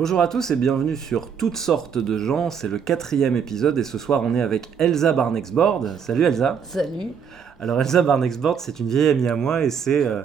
Bonjour à tous et bienvenue sur Toutes sortes de gens, c'est le quatrième épisode et ce soir on est avec Elsa Barnexboard. Salut Elsa. Salut. Alors Elsa Barnexboard c'est une vieille amie à moi et, c'est, euh,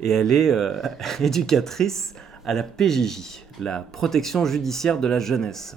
et elle est euh, éducatrice à la PJJ, la protection judiciaire de la jeunesse.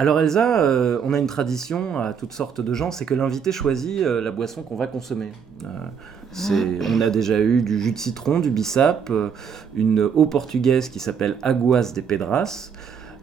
Alors Elsa, euh, on a une tradition à toutes sortes de gens, c'est que l'invité choisit euh, la boisson qu'on va consommer. Euh, on a déjà eu du jus de citron, du bissap, euh, une eau portugaise qui s'appelle Aguas de Pedras,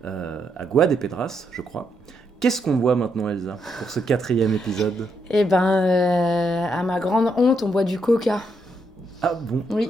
euh, Agua de Pedras, je crois. Qu'est-ce qu'on boit maintenant, Elsa, pour ce quatrième épisode? Eh ben, euh, à ma grande honte, on boit du coca. Ah bon? Oui,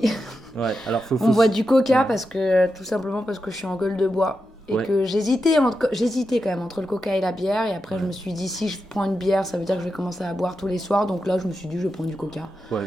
Ouais, alors faut, on boit du coca Ouais. parce que tout simplement parce que je suis en gueule de bois. Et Ouais. que j'hésitais, j'hésitais quand même entre le coca et la bière. Et après, je me suis dit, si je prends une bière, ça veut dire que je vais commencer à boire tous les soirs. Donc là, je me suis dit, je vais prendre du coca. Ouais,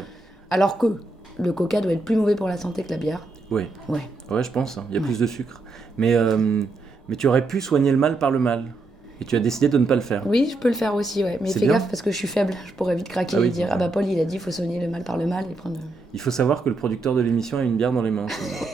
Alors que le coca doit être plus mauvais pour la santé que la bière. ouais, Ouais. ouais, je pense, hein. il y a Ouais. plus de sucre. Mais, euh, mais tu aurais pu soigner le mal par le mal. Et tu as décidé de ne pas le faire. Oui, je peux le faire aussi, ouais. Mais fais bien. gaffe parce que je suis faible. Je pourrais vite craquer Ah oui, et dire, ah bah Paul, il a dit, il faut soigner le mal par le mal et prendre. Il faut savoir que le producteur de l'émission a une bière dans les mains.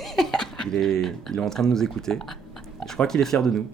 il, est, il est en train de nous écouter. Je crois qu'il est fier de nous.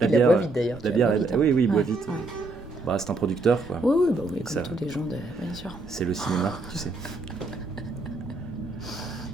il la boit vite d'ailleurs. La bière, bois elle- vite, hein. oui, oui, il boit Ouais, vite. ouais. Bah, c'est un producteur, quoi. Oui, oui, bah oui, comme ça- tous les gens, de... bien sûr. C'est le cinéma, tu sais.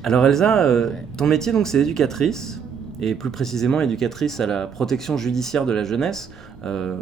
Alors Elsa, euh, Ouais. ton métier donc c'est éducatrice et plus précisément éducatrice à la protection judiciaire de la jeunesse. Euh,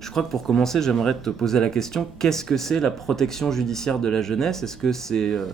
je crois que pour commencer, j'aimerais te poser la question qu'est-ce que c'est la protection judiciaire de la jeunesse? Est-ce que c'est euh,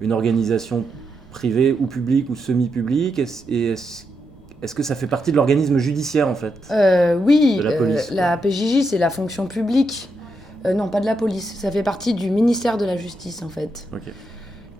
une organisation privée ou publique ou semi-publique? Est-ce- Et est-ce est-ce que ça fait partie de l'organisme judiciaire en fait Euh, oui, De la euh, police, la PJJ, c'est la fonction publique. Euh, non, pas de la police. Ça fait partie du ministère de la Justice, en fait.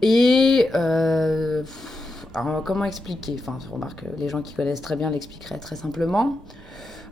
Et alors, comment expliquer? Enfin, je remarque que les gens qui connaissent très bien l'expliqueraient très simplement.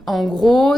En gros,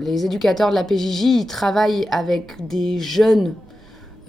les éducateurs de la PJJ, ils travaillent avec des jeunes,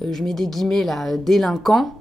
je mets des guillemets là, délinquants,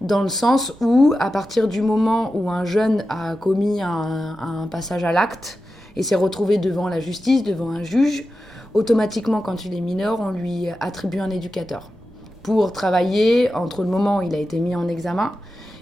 dans le sens où, à partir du moment où un jeune a commis un, passage à l'acte et s'est retrouvé devant la justice, devant un juge, automatiquement, quand il est mineur, on lui attribue un éducateur pour travailler entre le moment où il a été mis en examen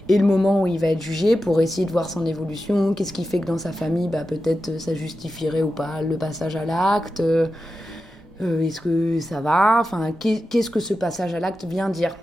et le moment où il va être jugé pour essayer de voir son évolution, qu'est-ce qui fait que dans sa famille, bah, peut-être ça justifierait ou pas le passage à l'acte, euh, euh, est-ce que ça va, enfin, qu'est- qu'est-ce que ce passage à l'acte vient dire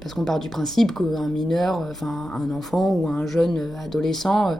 Parce qu'on part du principe qu'un mineur, euh, enfin un enfant ou un jeune euh, adolescent, euh,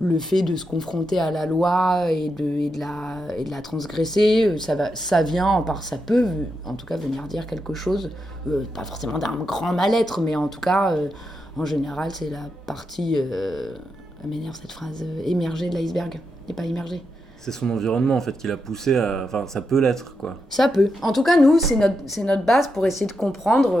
le fait de se confronter à la loi et de, la, transgresser, euh, ça, va, ça vient, ça peut en tout cas venir dire quelque chose, euh, pas forcément d'un grand mal-être, mais en tout cas, euh, en général, c'est la partie, euh, elle m'énerve cette phrase, euh, émergée de l'iceberg, et pas immergée. C'est son environnement en fait qui l'a poussé à. Enfin, ça peut l'être quoi. Ça peut. En tout cas, nous, c'est notre, base pour essayer de comprendre,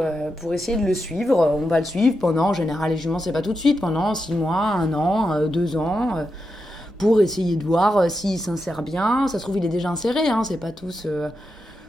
euh, pour essayer de le suivre. On va le suivre pendant, en général, les c'est pas tout de suite, pendant six mois, un an, euh, deux ans, euh, pour essayer de voir s'il s'insère bien. Ça se trouve, il est déjà inséré, hein, c'est pas tous.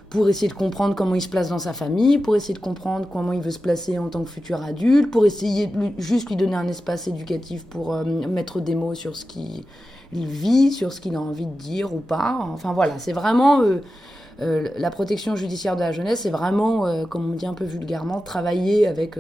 pour essayer de comprendre comment il se place dans sa famille, pour essayer de comprendre comment il veut se placer en tant que futur adulte, pour essayer de lui- juste lui donner un espace éducatif pour mettre des mots sur ce qu'il vit, sur ce qu'il a envie de dire ou pas. Enfin voilà, c'est vraiment euh, euh, la protection judiciaire de la jeunesse, c'est vraiment, euh, comme on dit un peu vulgairement, travailler avec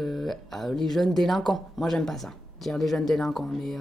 les jeunes délinquants. Moi, j'aime pas ça, dire les jeunes délinquants, mais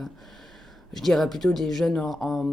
je dirais plutôt des jeunes en, en,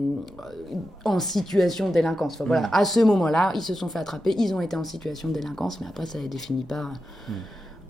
en situation de délinquance. Enfin, voilà, Mm. à ce moment-là, ils se sont fait attraper, ils ont été en situation de délinquance, mais après, ça les définit pas Mm.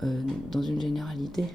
euh, dans une généralité.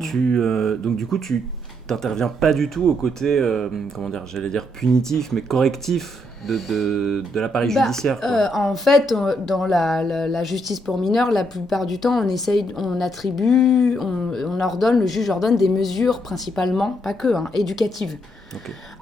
Tu, euh, donc du coup, tu t'interviens pas du tout au côté, euh, comment dire, j'allais dire punitif, mais correctif de, de, de l'appareil Bah, judiciaire. quoi. Euh, en fait, dans la, la- la justice pour mineurs, la plupart du temps, on essaye, on attribue, on, on ordonne, le juge ordonne des mesures principalement, pas que, hein, éducatives.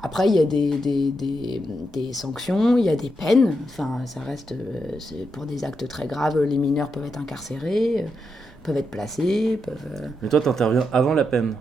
Après, il y a des, des, des- des sanctions, il y a des peines. Enfin, ça reste euh, pour des actes très graves. Les mineurs peuvent être incarcérés, peuvent être placés, peuvent. Mais toi, t'interviens avant la peine.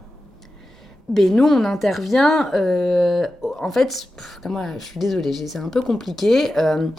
Ben nous, on intervient. euh, en fait, pff, je suis désolée, c'est un peu compliqué. euh,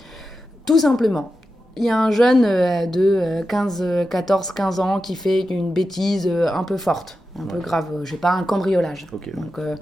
tout simplement, il y a un jeune euh, de euh, 15, euh, 14, 15 ans qui fait une bêtise un peu forte, un peu grave, je sais pas, un cambriolage. Donc, euh,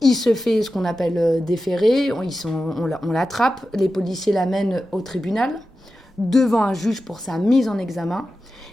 il se fait ce qu'on appelle déférer, on, ils sont, on l'attrape, les policiers l'amènent au tribunal, devant un juge pour sa mise en examen.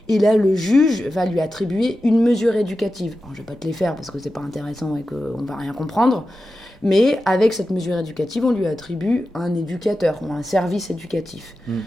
Et là, le juge va lui attribuer une mesure éducative. Alors, je vais pas te les faire parce que c'est pas intéressant et qu'on va rien comprendre. Mais avec cette mesure éducative, on lui attribue un éducateur ou un service éducatif. Mm.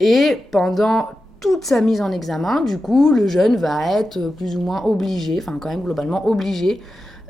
Et pendant toute sa mise en examen, du coup, le jeune va être plus ou moins obligé, enfin quand même globalement obligé,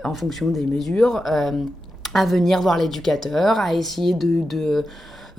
en fonction des mesures, euh, à venir voir l'éducateur, à essayer de, de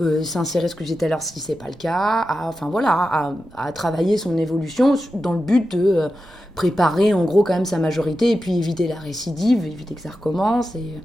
euh, s'insérer, ce que à l'heure, si c'est pas le cas, à, enfin voilà, à, à travailler son évolution dans le but de euh, préparer en gros quand même sa majorité et puis éviter la récidive, éviter que ça recommence et,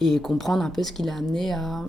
et comprendre un peu ce qui l'a amené à,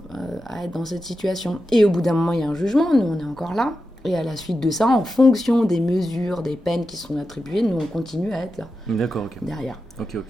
à être dans cette situation. Et au bout d'un moment, il y a un jugement, nous on est encore là. Et à la suite de ça, en fonction des mesures, des peines qui sont attribuées, nous on continue à être là, D'accord, ok. derrière. Ok, ok.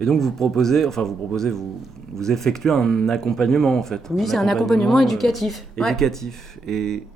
Et donc vous proposez, enfin vous proposez, vous, vous effectuez un accompagnement en fait. Oui, c'est un accompagnement euh, éducatif. Ouais. éducatif. Et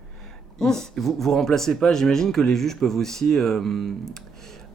Mm. il- vous, vous remplacez pas, j'imagine que les juges peuvent aussi euh,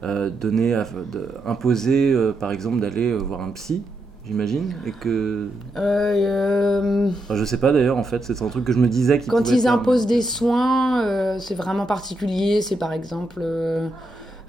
euh, donner, à- de- imposer euh, par exemple d'aller euh, voir un psy, j'imagine. Et que. Euh, euh, Enfin, je sais pas d'ailleurs en fait, c'est un truc que je me disais qui Quand ils faire- imposent des soins, euh, c'est vraiment particulier. C'est par exemple.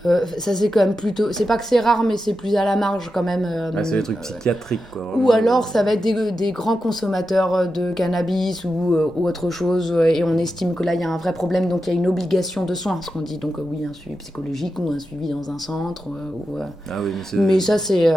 Euh, ça, c'est quand même plutôt. C'est pas que c'est rare, mais c'est plus à la marge quand même. euh, Ah, c'est des trucs euh, psychiatriques quoi. Ou alors, ça va être des, des grands consommateurs de cannabis ou, ou autre chose, et on estime que là, il y a un vrai problème, donc il y a une obligation de soins, ce qu'on dit. Donc, oui, un suivi psychologique ou un suivi dans un centre. ou, Ah oui, mais. Mais ça, c'est.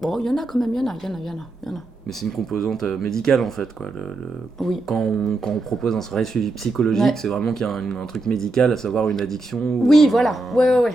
Bon, il y en a quand même, il y en a, il y en a, il y en a, il y en a. Mais c'est une composante euh, médicale en fait quoi. Le, le- Oui. Quand, on, quand on propose un vrai suivi psychologique, Ouais. c'est vraiment qu'il y a un, un truc médical, à savoir une addiction. ou Oui, un- voilà. Ouais, ouais, ouais.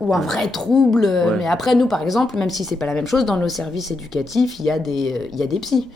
Ou un Ouais. vrai trouble. euh, Ouais. Mais après, nous, par exemple, même si c'est pas la même chose, dans nos services éducatifs, il y a des, il y a des psys.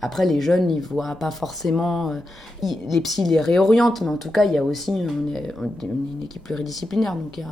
Après, les jeunes, ils voient pas forcément. euh, ils- les psys les réorientent, mais en tout cas, il y a aussi. On est, on est une équipe pluridisciplinaire, donc il y a,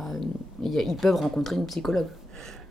il y a- ils peuvent rencontrer une psychologue.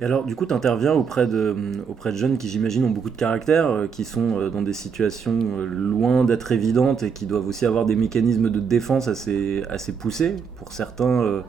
Et alors, du coup, tu interviens auprès de, hum, auprès de jeunes qui, j'imagine, ont beaucoup de caractère, euh, qui sont euh, dans des situations euh, loin d'être évidentes et qui doivent aussi avoir des mécanismes de défense assez, assez poussés. Pour certains, euh,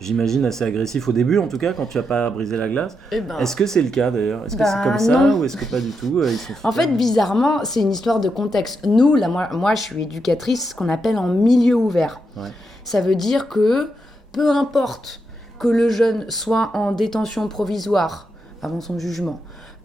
j'imagine, assez agressifs au début, en tout cas, quand tu n'as pas brisé la glace. Est-ce que c'est le cas d'ailleurs? Est-ce que Bah, c'est comme ça non. ou est-ce que pas du tout euh, ils sont En fait, bizarrement, c'est une histoire de contexte. Nous, là, moi, moi, je suis éducatrice, ce qu'on appelle en milieu ouvert. Ouais. Ça veut dire que peu importe que le jeune soit en détention provisoire avant son jugement,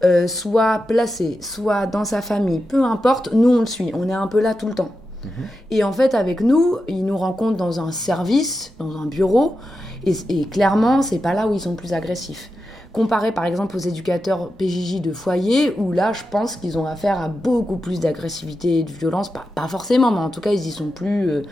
euh, soit placé, soit dans sa famille, peu importe, nous on le suit, on est un peu là tout le temps. Mhm. Et en fait, avec nous, ils nous rencontrent dans un service, dans un bureau, et, et clairement, c'est pas là où ils sont plus agressifs. Comparé par exemple aux éducateurs PJJ de foyer, où là, je pense qu'ils ont affaire à beaucoup plus d'agressivité et de violence, pas, pas forcément, mais en tout cas, ils y sont plus euh,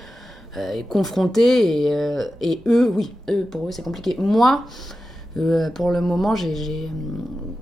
euh, confrontés, et, euh, et eux, oui, eux, pour eux, c'est compliqué. Moi, euh, pour le moment, j'ai-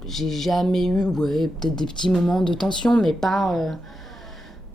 jamais eu, ouais, peut-être des petits moments de tension, mais pas. euh,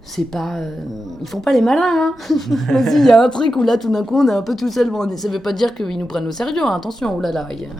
c'est pas. euh, ils font pas les malins, hein. Il y a un truc où là, tout d'un coup, on est un peu tout seul. Bon, ça veut pas dire qu'ils nous prennent au sérieux, hein, attention, oh là là. il y a-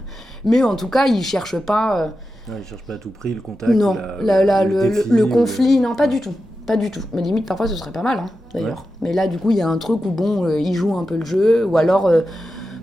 Mais en tout cas, ils cherchent pas. Ouais, ils cherchent pas à tout prix le contact. non, la- la- la- le, le, défi le ou conflit, non, pas du tout. Pas du tout. Mais limite, parfois, ce serait pas mal, hein, d'ailleurs. Mais là, du coup, il y a un truc où, bon, euh, ils jouent un peu le jeu, ou alors, euh,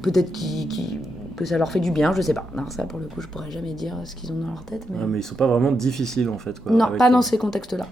peut-être qu'ils- que ça leur fait du bien, je sais pas. Non, ça, pour le coup, je pourrais jamais dire ce qu'ils ont dans leur tête. Mais... Ouais, mais ils sont pas vraiment difficiles en fait. Quoi, non, pas toi. dans ces contextes-là.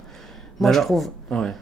Moi, je alors- trouve. Ouais.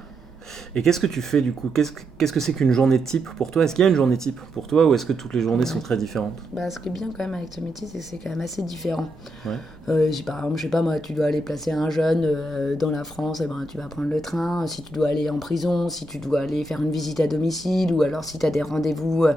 Et qu'est-ce que tu fais du coup Qu'est-ce que c'est qu'une journée type pour toi? Est-ce qu'il y a une journée type pour toi ou est-ce que toutes les journées sont très différentes? Bah, ce qui est bien quand même avec ce métier, c'est que c'est quand même assez différent. Ouais. Euh, par exemple, je sais pas moi, tu dois aller placer un jeune euh, dans la France, eh ben, tu vas prendre le train. Si tu dois aller en prison, si tu dois aller faire une visite à domicile, ou alors si tu as des rendez-vous euh,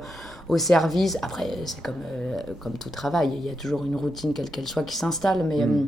au service. Après, c'est comme, comme tout travail, il y a toujours une routine, quelle qu'elle soit, qui s'installe, mais. Mm.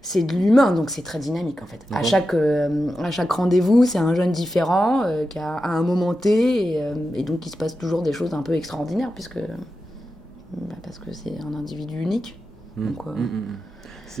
C'est de l'humain, donc c'est très dynamique en fait. À chaque, euh, à chaque rendez-vous, c'est un jeune différent euh, qui a à un moment T, et, euh, et donc il se passe toujours des choses un peu extraordinaires, puisque bah, parce que c'est un individu unique. Mm. Donc, euh, Mm, mm,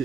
mm.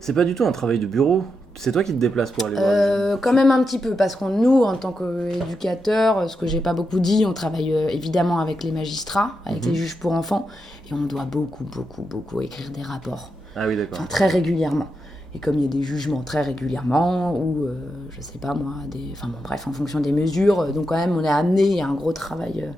C'est- pas du tout un travail de bureau. C'est toi qui te déplaces pour aller voir. Euh, quand même un petit peu, parce qu'on nous, en tant qu'éducateurs, ce que j'ai pas beaucoup dit, on travaille évidemment avec les magistrats, avec les juges pour enfants, et on doit beaucoup, beaucoup, beaucoup écrire des rapports, Ah oui, d'accord. enfin très régulièrement. Et comme il y a des jugements très régulièrement, ou euh, je sais pas moi, des, enfin bon, bref, en fonction des mesures, euh, donc quand même on est amené à un gros travail euh,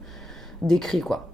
d'écrit quoi.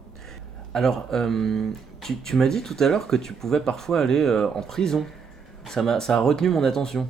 Alors, euh, tu, tu m'as dit tout à l'heure que tu pouvais parfois aller euh, en prison. Ça, m'a, ça a retenu mon attention.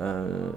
Euh,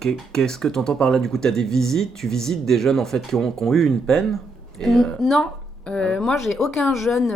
Qu'est-ce que tu entends par là? Du coup, tu as des visites, tu visites des jeunes en fait qui ont, qui ont eu une peine? Et, euh, Non, euh, moi j'ai aucun jeune.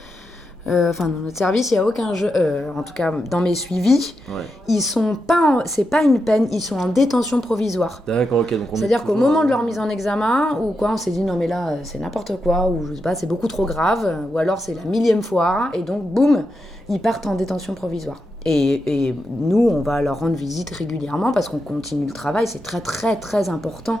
Euh, Enfin, dans notre service, il n'y a aucun jeu. euh, en tout cas, dans mes suivis, Ouais. ils sont pas. C'est pas une peine, ils sont en détention provisoire. D'accord, ok. C'est-à-dire qu'au moment de leur mise en examen, ou quoi, on s'est dit non mais là euh, c'est n'importe quoi, ou je sais pas, c'est beaucoup trop grave, ou alors c'est la millième fois, et donc boum, ils partent en détention provisoire. Et, et nous, on va leur rendre visite régulièrement parce qu'on continue le travail, c'est très très très important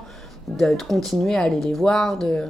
de, de continuer à aller les voir, de,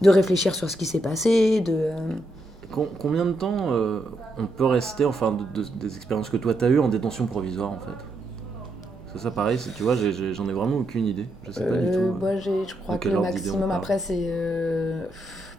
de réfléchir sur ce qui s'est passé, de... Com- combien de temps euh, on peut rester, enfin, de- de- des expériences que toi t'as eues en détention provisoire en fait? C'est ça pareil, tu vois, j'en ai, vraiment aucune idée. Je sais pas du Euh, tout. euh. moi, je crois que le maximum après, c'est. euh,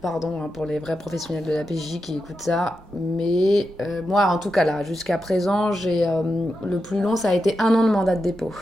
Pardon hein, pour les vrais professionnels de la PJ qui écoutent ça, mais moi, en tout cas, là, jusqu'à présent, j'ai le plus long, ça a été un an de mandat de dépôt.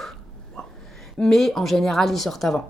Mais en général, ils sortent avant.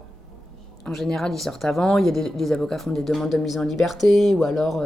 En général, ils sortent avant. Il y a des, les avocats font des demandes de mise en liberté, ou alors.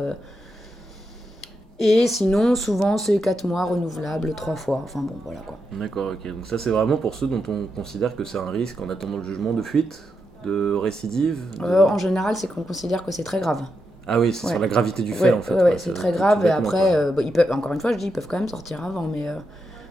Et sinon, souvent, c'est 4 mois renouvelables, 3 fois. Enfin bon, voilà quoi. D'accord, ok. Donc ça c'est vraiment pour ceux dont on considère que c'est un risque en attendant le jugement de fuite, de récidive. de- Euh, en général, c'est qu'on considère que c'est très grave. Ah oui, c'est ouais. sur la gravité du fait Ouais, en fait. ouais, c'est très grave. Et après, euh, bah, ils peuvent, encore une fois, je dis, ils peuvent quand même sortir avant, mais, euh,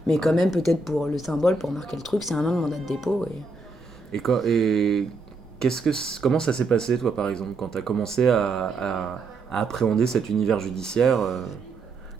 mais quand même, peut-être pour le symbole, pour marquer le truc, c'est un an de mandat de dépôt. Et... Et, quoi- et qu'est-ce que comment ça s'est passé toi par exemple quand tu as commencé à, à- à appréhender cet univers judiciaire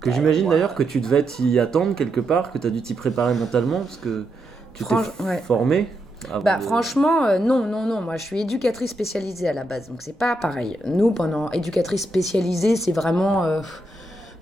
que j'imagine ouais. d'ailleurs que tu devais t'y attendre quelque part, que tu as dû t'y préparer mentalement parce que tu t'es Franch- ouais. formé avant Bah, de- franchement, euh, non, non, non. Moi, je suis éducatrice spécialisée à la base, donc c'est pas pareil. Nous, pendant éducatrice spécialisée, c'est vraiment. euh,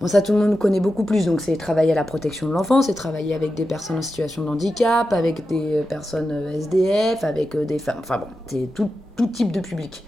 Bon, ça, tout le monde connaît beaucoup plus. Donc, c'est travailler à la protection de l'enfant, c'est travailler avec des personnes en situation de handicap, avec des personnes euh, SDF, avec euh, des femmes. Enfin bon, c'est tout, tout type de public.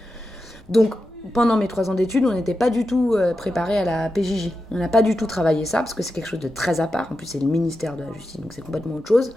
Donc, pendant mes trois ans d'études, on n'était pas du tout euh, préparé à la PJJ. On n'a pas du tout travaillé ça, parce que c'est quelque chose de très à part. En plus, c'est le ministère de la Justice, donc c'est complètement autre chose.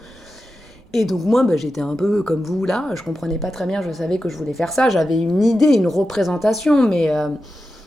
Et donc moi, bah, j'étais un peu comme vous là, je comprenais pas très bien, je savais que je voulais faire ça, j'avais une idée, une représentation, mais euh,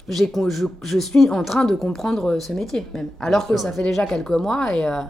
j'ai je, je suis en train de comprendre euh, ce métier même. Alors Bien que sûr, ça ouais. fait déjà quelques mois et, euh,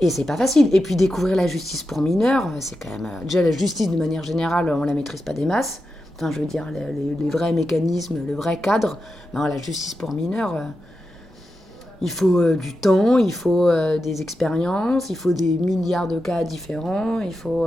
et c'est pas facile. Et puis découvrir la justice pour mineurs, c'est quand même... euh, déjà la justice de manière générale, on la maîtrise pas des masses. Enfin, je veux dire, les, les- les vrais mécanismes, le vrai cadre, ben, la justice pour mineurs... euh, il faut euh, du temps, il faut euh, des expériences, il faut des milliards de cas différents, il faut...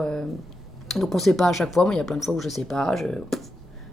Donc on sait pas à chaque fois, moi il y a plein de fois où je sais pas, je,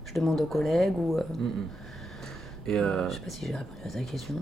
je demande aux collègues ou... Mm, mm. Et Je sais pas si j'ai répondu à ta question.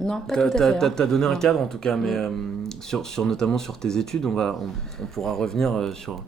Non, pas tout à fait. t'as- hein. t'as donné un cadre en tout cas, mais Mm. sur, sur, notamment sur tes études, on, va, on, on pourra revenir sur,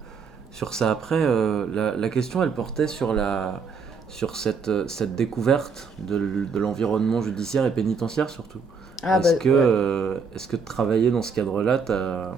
sur ça après. Euh, la, la question, elle portait sur, la, sur cette, euh, cette découverte de, de l'environnement judiciaire et pénitentiaire surtout. Ah, est-ce bah, que, ouais. euh, est-ce que travailler dans ce cadre-là, t'as,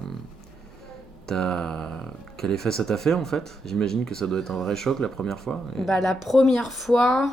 t'as- quel effet ça t'a fait en fait? J'imagine que ça doit être un vrai choc la première fois. et- Bah, la première fois,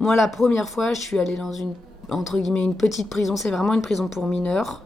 moi la première fois, je suis allée dans une entre guillemets une petite prison. C'est vraiment une prison pour mineurs.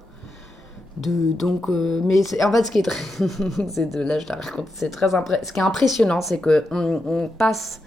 De, donc, euh, mais en fait, ce qui est très, c'est de là je la raconte, c'est très impré- Ce qui est impressionnant, c'est que on, on passe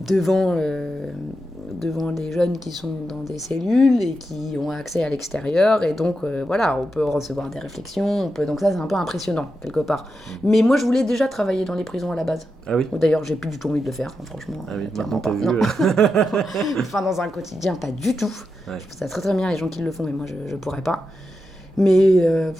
devant euh, devant des jeunes qui sont dans des cellules et qui ont accès à l'extérieur et donc euh, voilà, on peut recevoir des réflexions, on peut donc ça c'est un peu impressionnant quelque part. Mais moi je voulais déjà travailler dans les prisons à la base. Ah oui D'ailleurs, j'ai plus du tout envie de le faire, hein, franchement. Ah oui, clairement pas. vu. Non. enfin, dans un quotidien, pas du tout. Ouais. Je trouve ça très très bien les gens qui le font, mais moi je, je pourrais pas. Mais euh,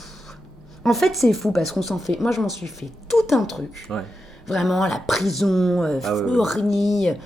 en fait, c'est fou parce qu'on s'en fait. Moi, je m'en suis fait tout un truc. Ouais. Vraiment, la prison, euh, Ah ouais.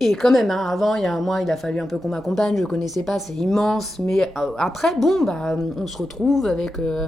Et quand même, hein, avant, il y a un mois, il a fallu un peu qu'on m'accompagne. Je connaissais pas, c'est immense. Mais euh, après, bon, bah, on se retrouve avec. euh,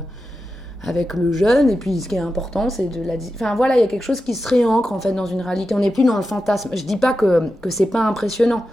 avec le jeune, et puis ce qui est important, c'est de la... Enfin voilà, il y a quelque chose qui se réancre en fait dans une réalité. On n'est plus dans le fantasme. Je dis pas que, que c'est pas impressionnant,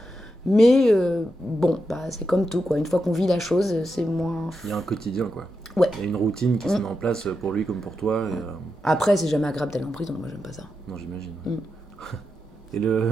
mais euh, bon, bah, c'est comme tout, quoi. Une fois qu'on vit la chose, c'est moins... Il y a un quotidien quoi. Ouais. Il y a une routine qui se Mm. met en place pour lui comme pour toi. Et, euh, Après, c'est jamais agréable d'aller en prison, moi j'aime pas ça. Non, j'imagine. Mm. Et le.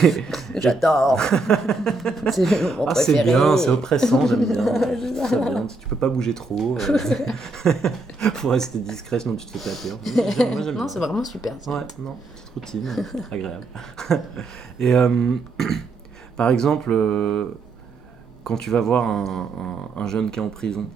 J'adore C'est mon ah, c'est bien, c'est oppressant, j'aime bien. Bien, tu peux pas bouger trop. euh, Faut rester discret, sinon tu te fais taper. Moi, Non, c'est vraiment super. ça. Ouais, non, petite routine, agréable. Et euh, par exemple, euh, quand tu vas voir un, un- un jeune qui est en prison,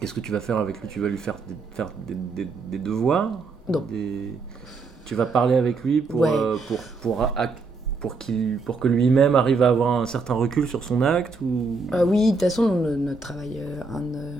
qu'est-ce que tu vas faire avec lui? Tu vas lui faire des, faire des, des- des devoirs? Non. Tu vas parler avec lui pour, Ouais. euh, pour, pour, pour, qu'il, pour que lui-même arrive à avoir un certain recul sur son acte ou... Euh, oui, de toute façon, notre travail, un, euh,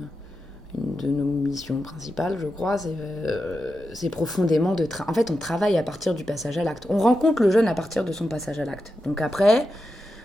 une de nos missions principales, je crois, c'est, euh, profondément de... en fait, on travaille à partir du passage à l'acte. On rencontre le jeune à partir de son passage à l'acte. Donc après,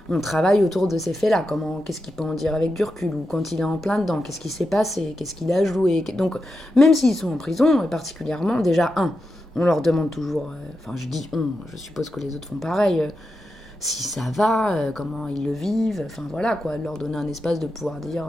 on travaille autour de ces faits-là. Comment, qu'est-ce qu'il peut en dire avec du recul Ou quand il est en plein dedans, qu'est-ce qui s'est passé? Qu'est-ce qu'il a joué? Donc, même s'ils sont en prison, particulièrement, déjà, un, on leur demande toujours... euh, Enfin, je dis on, je suppose que les autres font pareil. euh, si ça va, comment ils le vivent, enfin voilà quoi, leur donner un espace de pouvoir dire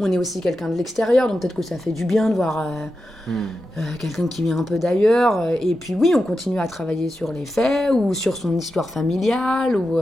on est aussi quelqu'un de l'extérieur, donc peut-être que ça fait du bien de voir euh, Hmm. euh, quelqu'un qui vient un peu d'ailleurs. euh, et puis oui, on continue à travailler sur les faits ou sur son histoire familiale ou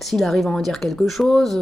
s'il arrive à en dire quelque chose.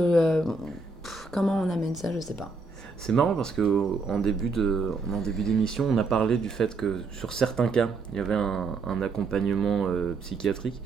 pff, comment on amène ça, je sais pas. C'est marrant parce que en début de, en début d'émission, on a parlé du fait que sur certains cas, il y avait un, un accompagnement euh, psychiatrique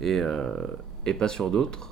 et, euh, et pas sur d'autres.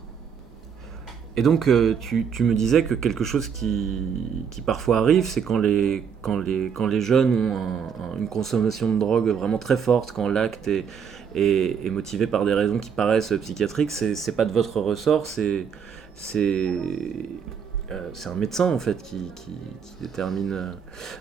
Et donc, euh, tu, tu me disais que quelque chose qui, qui parfois arrive, c'est quand les, quand, les, quand les jeunes ont un- un- une consommation de drogue vraiment très forte, quand l'acte est, est, est motivé par des raisons qui paraissent psychiatriques, c'est c'est pas de votre ressort, c'est c'est euh, c'est un médecin en fait qui, qui, qui détermine. euh.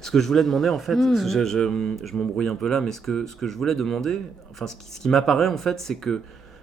Ce que je voulais demander en fait, que je, je, je m'embrouille un peu là, mais ce que, ce que je voulais demander, enfin ce qui, ce qui m'apparaît en fait, c'est que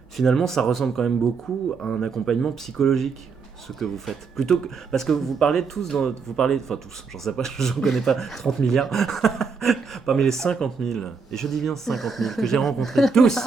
finalement ça ressemble quand même beaucoup à un accompagnement psychologique ce que vous faites. Plutôt que parce que vous parlez tous dans, vous parlez enfin tous j'en sais pas j'en connais pas 30 milliards. Parmi les 50 000 et je dis bien 50 000 que j'ai rencontrés tous.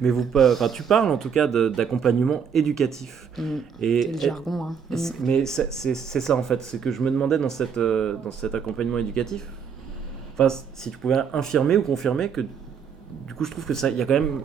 Mais vous enfin tu parles en tout cas d'accompagnement éducatif. Mm, et c'est le jargon. Hein. Mais c'est ça en fait, c'est que je me demandais dans, cette, euh, dans cet accompagnement éducatif, enfin, si tu pouvais infirmer ou confirmer que du coup je trouve que ça, il y a quand même,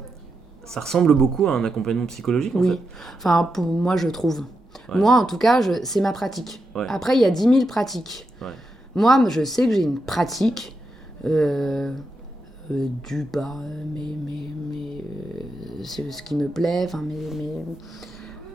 ça ressemble beaucoup à un accompagnement psychologique en Oui, enfin pour moi je trouve. Ouais. Moi en tout cas, c'est ma pratique. Ouais. Après il y a 10 000 pratiques. Ouais. Moi je sais que j'ai une pratique euh, euh, mes, mes, mes, euh, ce, ce qui me plaît, enfin mes,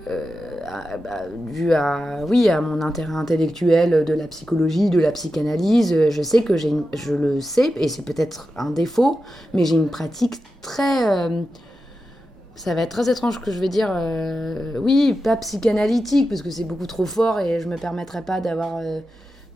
euh, à- bah, dû à oui à mon intérêt intellectuel de la psychologie, de la psychanalyse. Je sais que j'ai, une- je le sais et c'est peut-être un défaut, mais j'ai une pratique très ça va être très étrange que je vais dire. euh, oui, pas psychanalytique, parce que c'est beaucoup trop fort et je me permettrai pas d'avoir euh,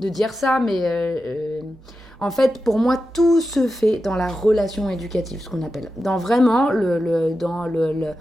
de dire ça, mais euh, en fait, pour moi, tout se fait dans la relation éducative, ce qu'on appelle. Dans vraiment le, dans le,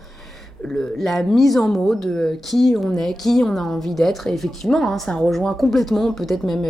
la mise en mots de qui on est, qui on a envie d'être. Et effectivement, hein, ça rejoint complètement, peut-être même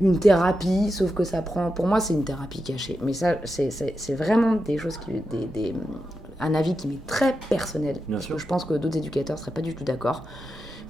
une thérapie, sauf que ça prend. Pour moi, c'est une thérapie cachée. Mais ça, c'est- vraiment des choses qui. Des- un avis qui m'est très personnel. Parce que je pense que d'autres éducateurs seraient pas du tout d'accord.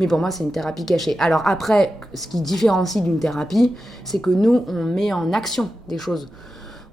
Mais pour moi, c'est une thérapie cachée. Alors après, ce qui différencie d'une thérapie, c'est que nous, on met en action des choses.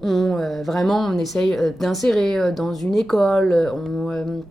On, euh, vraiment, on essaye euh, d'insérer euh, dans une école, on, euh,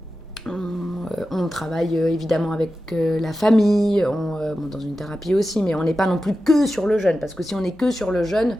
on, on travaille évidemment avec la famille, on, bon, dans une thérapie aussi, mais on n'est pas non plus que sur le jeune, parce que si on est que sur le jeune,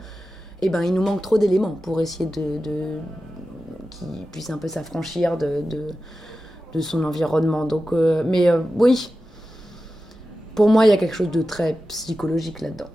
eh ben, il nous manque trop d'éléments pour essayer de, de qu'il puisse un peu s'affranchir de, de, de son environnement. Donc, euh, mais euh, oui, pour moi, il y a quelque chose de très psychologique là-dedans.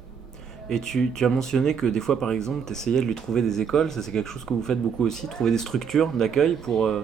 Et tu, tu as mentionné que des fois, par exemple, tu essayais de lui trouver des écoles, ça c'est quelque chose que vous faites beaucoup aussi, trouver des structures d'accueil pour, euh,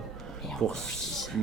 pour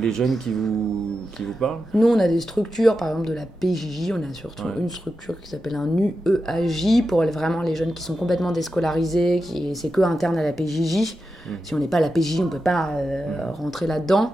les jeunes qui vous, qui vous parlent Nous, on a des structures, par exemple de la PJJ, on a surtout Ouais. une structure qui s'appelle un UEAJ pour vraiment les jeunes qui sont complètement déscolarisés, qui c'est que interne à la PJJ. Mm. Si on n'est pas à la PJJ, on ne peut pas euh, rentrer là-dedans.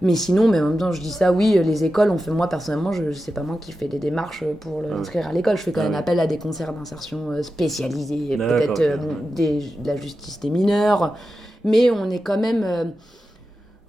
Mais sinon, mais en même temps, je dis ça, oui, les écoles, on fait, moi personnellement, je sais pas moi qui fais des démarches pour le- Ah oui. l'inscrire à l'école. Je fais quand Ah même oui. appel à des concerts d'insertion euh, spécialisés, peut-être euh, de la justice des mineurs. Mais on est quand même. euh,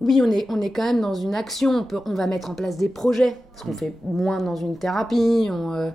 oui, on est, on est quand même dans une action. On, peut, on va mettre en place des projets, ce qu'on Mm. fait moins dans une thérapie. On, euh,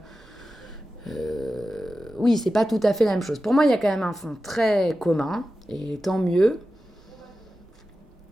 euh, oui, c'est pas tout à fait la même chose. Pour moi, il y a quand même un fond très commun, et tant mieux.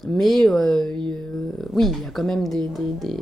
Mais euh, oui, il y a quand même des, des, des,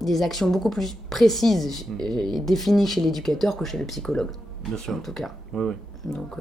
des actions beaucoup plus précises Mm. et définies chez l'éducateur que chez le psychologue, Bien sûr. en tout cas. Oui, oui. Donc,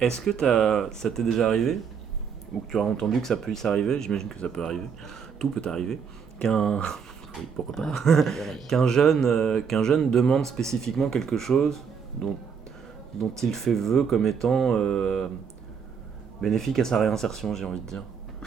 Est-ce que ça t'est déjà arrivé Ou que tu as entendu que ça puisse arriver J'imagine que ça peut arriver. Tout peut arriver. Qu'un. Oui, pourquoi pas. Qu'un jeune, euh, qu'un jeune demande spécifiquement quelque chose dont, dont il fait vœu comme étant euh, bénéfique à sa réinsertion, j'ai envie de dire.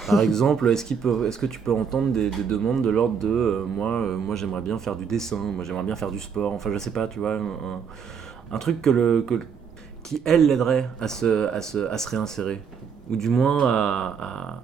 Par exemple, est-ce, qu'il peut, est-ce que tu peux entendre des, des demandes de l'ordre de euh, moi, euh, moi j'aimerais bien faire du dessin, moi j'aimerais bien faire du sport, enfin je sais pas, tu vois, un, un truc que le, que, qui elle l'aiderait à se, à, se, à se réinsérer, ou du moins à, à,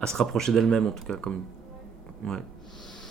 à se rapprocher d'elle-même en tout cas. Comme... Ouais.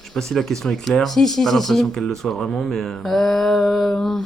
Je sais pas si la question est claire, Si, si, pas si, l'impression si. qu'elle le soit vraiment, mais. euh, Euh,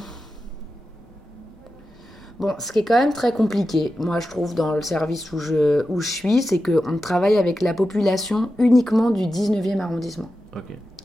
Bon, ce qui est quand même très compliqué, moi je trouve, dans le service où je, où je suis, c'est qu'on travaille avec la population uniquement du 19e arrondissement.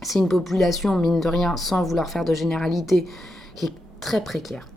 C'est une population, mine de rien, sans vouloir faire de généralité, qui est très précaire.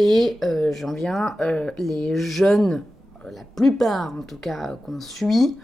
Et euh, j'en viens, euh, les jeunes, euh, la plupart en tout cas qu'on suit,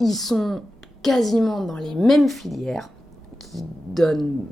ils sont quasiment dans les mêmes filières, qui donnent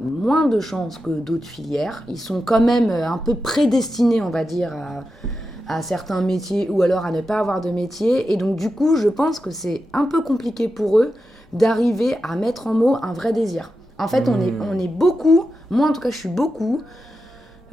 moins de chances que d'autres filières. Ils sont quand même un peu prédestinés, on va dire, à, à certains métiers ou alors à ne pas avoir de métier. Et donc du coup, je pense que c'est un peu compliqué pour eux d'arriver à mettre en mots un vrai désir. En fait, on, est, Hmm. on est beaucoup, moi en tout cas je suis beaucoup,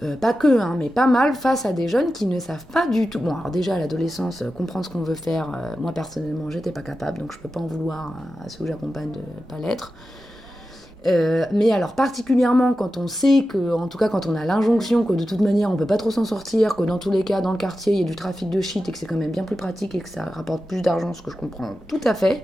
euh, pas que, hein, mais pas mal, face à des jeunes qui ne savent pas du tout. Bon, alors déjà à l'adolescence, euh, comprendre ce qu'on veut faire, euh, moi personnellement, j'étais pas capable, donc je peux pas en vouloir à, à ceux que j'accompagne de pas l'être. Mais alors particulièrement quand on sait que, en tout cas quand on a l'injonction que de toute manière on peut pas trop s'en sortir, que dans tous les cas dans le quartier il y a du trafic de shit et que c'est quand même bien plus pratique et que ça rapporte plus d'argent, ce que je comprends tout à fait,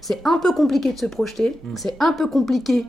c'est un peu compliqué de se projeter, Mm. c'est un peu compliqué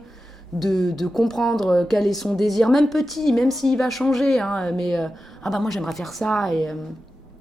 de, de comprendre quel est son désir, même petit, même s'il va changer, hein, mais euh, ah bah moi j'aimerais faire ça et, euh,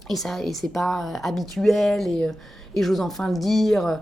et ça et c'est pas euh, habituel et, et j'ose enfin le dire.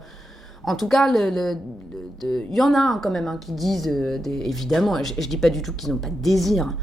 En tout cas, il y en a hein, quand même hein, qui disent, évidemment, je, je dis pas du tout qu'ils n'ont pas de désir,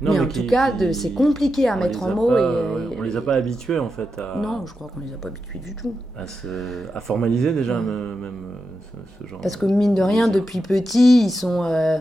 Non, mais, en tout cas, qui- c'est compliqué à on mettre en mots. pas- et, ouais, on les a pas habitués en fait à, Non, je crois qu'on les a pas habitués du tout. à, se, à formaliser déjà Ouais. même euh, ce, ce genre. Parce que mine de rien, depuis petit, ils sont. euh,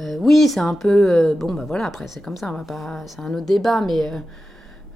euh, oui, c'est un peu. euh, bon, bah voilà, après, c'est comme ça, on va pas. C'est un autre débat, mais.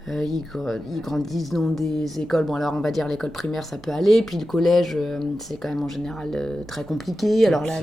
Euh, ils, ils grandissent dans des écoles. Bon, alors on va dire l'école primaire, ça peut aller. Puis le collège, euh, c'est quand même en général euh, très compliqué. Alors là,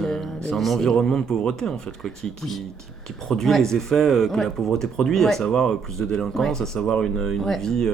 c'est un, environnement de pauvreté en fait quoi, qui, qui, Oui. qui, qui produit Ouais. les effets que Ouais. la pauvreté produit, à savoir plus de délinquance, à savoir une, une vie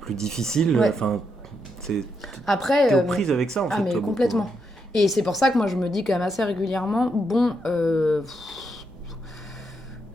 plus difficile. Enfin, c'est Après. t'es aux prises avec ça en ah, fait. mais toi, beaucoup. complètement. Et c'est pour ça que moi je me dis quand même assez régulièrement, bon,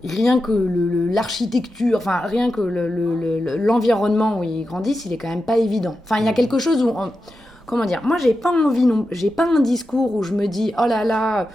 rien que l'architecture, enfin rien que le- le- le- l'environnement où ils grandissent, il est quand même pas évident. Enfin, il y a quelque chose où, on- comment dire, moi j'ai pas envie, non, j'ai pas un discours où je me dis, oh là là,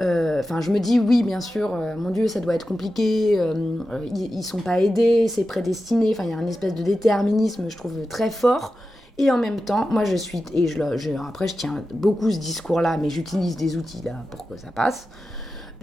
euh, enfin je me dis oui bien sûr, euh, mon Dieu ça doit être compliqué, euh, ils, ils sont pas aidés, c'est prédestiné, enfin il y a un espèce de déterminisme je trouve très fort. Et en même temps, moi je suis, et je, je- après je tiens beaucoup ce discours-là, mais j'utilise des outils là pour que ça passe.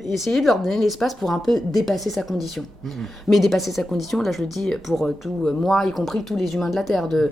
Essayer de leur donner l'espace pour un peu dépasser sa condition. Mhm. Mais dépasser sa condition, là je le dis pour euh, tout, euh, moi, y compris tous les humains de la Terre, de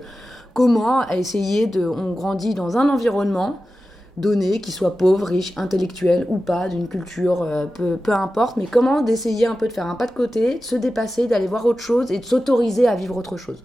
comment essayer de. On grandit dans un environnement donné, qu'il soit pauvre, riche, intellectuel ou pas, d'une culture, euh, peu, peu importe, mais comment d'essayer un peu de faire un pas de côté, de se dépasser, d'aller voir autre chose et de s'autoriser à vivre autre chose.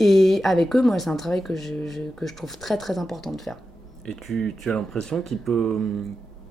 Et avec eux, moi, c'est un travail que je, je- que je trouve très très important de faire. Et tu, tu as l'impression qu'il peut.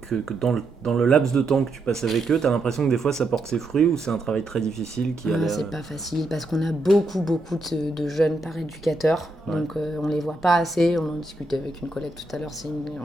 Que, que dans, le, dans le laps de temps que tu passes avec eux, tu as l'impression que des fois ça porte ses fruits ou c'est un travail très difficile qui a Ah, c'est pas facile parce qu'on a beaucoup, beaucoup de, de jeunes par éducateur. Ouais. Donc euh, on les voit pas assez. On en discutait avec une collègue tout à l'heure.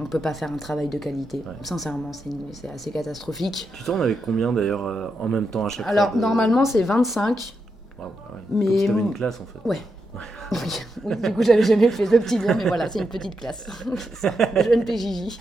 On peut pas faire un travail de qualité. Ouais. Sincèrement, c'est assez catastrophique. Tu tournes avec combien d'ailleurs euh, en même temps à chaque Alors fois de- normalement, c'est 25. Waouh, ouais. mais- Comme si une classe en fait. Ouais. Oui, oui, du coup, j'avais jamais fait ce petit lien, mais voilà, c'est une petite classe. de jeunes PJJ.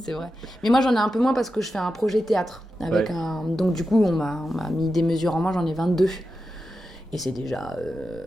C'est vrai. Mais moi, j'en ai un peu moins parce que je fais un projet théâtre. Avec Ouais. un... Donc, du coup, on m'a on m'a mis des mesures en moi, j'en ai 22. Et c'est déjà euh,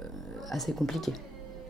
assez compliqué.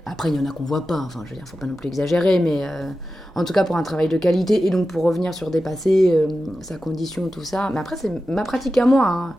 Après, il y en a qu'on voit pas, enfin, je veux dire, faut pas non plus exagérer, mais euh, en tout cas pour un travail de qualité, et donc pour revenir sur dépasser euh, sa condition, tout ça. Mais après, c'est ma pratique à moi. hein.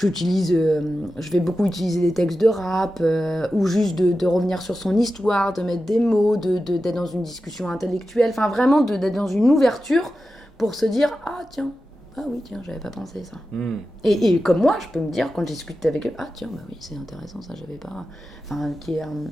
J'utilise, euh, je vais beaucoup utiliser des textes de rap, euh, ou juste de, de revenir sur son histoire, de mettre des mots, de de- d'être dans une discussion intellectuelle, enfin vraiment de- d'être dans une ouverture pour se dire ah tiens, ah oui tiens, j'avais pas pensé ça. Hmm. Et, et comme moi, je peux me dire quand je discute avec eux, ah tiens bah oui c'est intéressant ça, j'avais pas, enfin qui est un-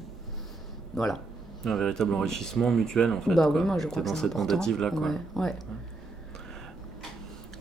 voilà. Un véritable enrichissement mutuel en fait. bah quoi. oui moi je T'es crois que dans cette tentative là quoi. Ouais, ouais.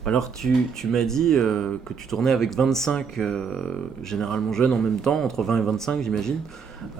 Alors tu, tu m'as dit euh, que tu tournais avec 25 euh, généralement jeunes en même temps, entre 20 et 25 j'imagine.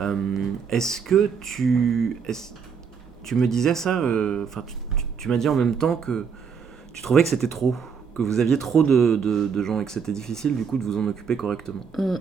Euh, est-ce que tu... tu me disais ça, enfin tu, tu, m'as dit en même temps que tu trouvais que c'était trop, que vous aviez trop de, de, de, gens et que c'était difficile du coup de vous en occuper correctement? Mm.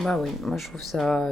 Bah oui, moi je trouve ça...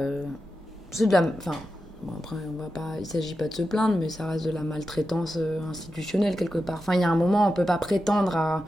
c'est de la... Enfin, Bon, après, on va pas, il ne s'agit pas de se plaindre, mais ça reste de la maltraitance euh, institutionnelle quelque part. Enfin, il y a un moment, on ne peut pas prétendre à,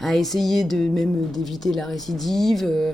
à essayer de même d'éviter la récidive, euh,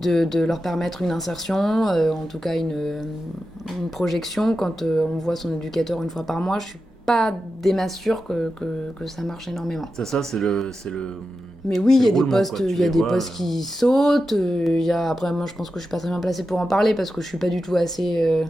de, de, leur permettre une insertion, euh, en tout cas une, une projection. Quand on voit son éducateur une fois par mois, je suis pas des masses sûres que, que, que, ça marche énormément. C'est ça, c'est le, le. Mais oui, il y a des postes, il y a des postes qui sautent. Il y a après, moi, je pense que je suis pas très bien placée pour en parler parce que je suis pas du tout assez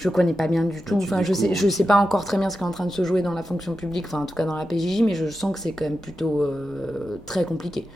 je connais pas bien du tout. Enfin, je sais, je sais pas encore très bien ce qui est en train de se jouer dans la fonction publique, enfin en tout cas dans la PJJ, mais je sens que c'est quand même plutôt euh, très compliqué.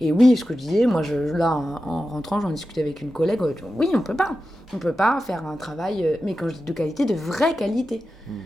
Et oui, ce que je disais, moi, je, là, en, rentrant, j'en discutais avec une collègue. Oui, on peut pas. On peut pas faire un travail, euh, mais quand je dis de qualité, de vraie qualité. Hmm.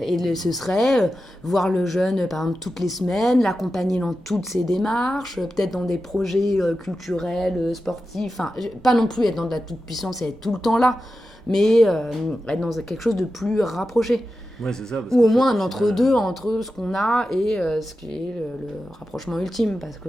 Euh, et ce serait voir le jeune, par exemple, toutes les semaines, l'accompagner dans toutes ses démarches, peut-être dans des projets culturels, sportifs. Enfin, pas non plus être dans de la toute-puissance et être tout le temps là mais euh, être dans quelque chose de plus rapproché. Ouais. Ou au moins un entre-deux entre ce qu'on a et euh, ce qui est le, rapprochement ultime. Parce que,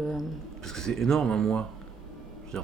parce que c'est énorme, un mois.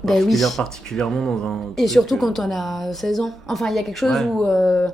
Ben oui. particulièrement dans un. Et surtout quand on a 16 ans. Enfin, il y a quelque chose où. Euh,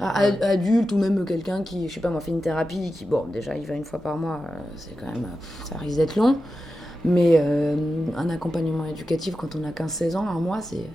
adulte ou même quelqu'un qui, je sais pas moi, fait une thérapie, qui, bon, déjà, il va une fois par mois, c'est quand même. Ça risque d'être long. Mais un accompagnement éducatif quand on a 15-16 ans, un mois, c'est.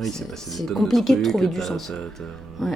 Oui, c'est compliqué de, trouver du sens.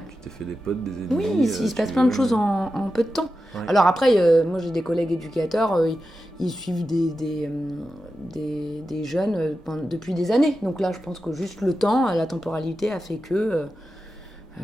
Tu t'es fait des potes, des ennemis. Oui, il, se passe plein de choses en, peu de temps. Alors après, euh, moi j'ai des collègues éducateurs, euh, ils, suivent des, des, euh, des, jeunes depuis des années. Donc là, je pense que juste le temps, la temporalité a fait que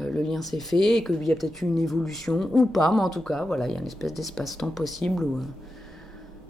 le lien s'est fait et qu'il y a peut-être eu une évolution ou pas, mais en tout cas, voilà, il y a une espèce d'espace-temps possible où,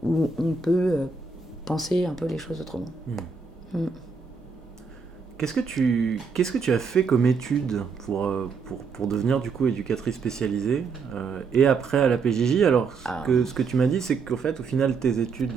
où on peut penser un peu les choses autrement. Hmm. Hmm. Qu'est-ce que tu qu'est-ce que tu as fait comme étude pour, euh, pour, pour devenir du coup éducatrice spécialisée euh, et après à la PJJ Alors ce, ah. que, ce que tu m'as dit c'est qu'au fait au final tes études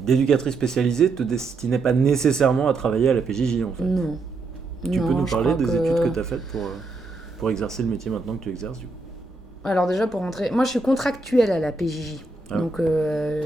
d'éducatrice spécialisée te destinaient pas nécessairement à travailler à la PJJ en fait. Non. Tu peux nous parler des études que tu as faites pour, euh, pour exercer le métier maintenant que tu exerces du coup? Alors déjà pour rentrer, moi je suis contractuelle à la PJJ. Ah. Donc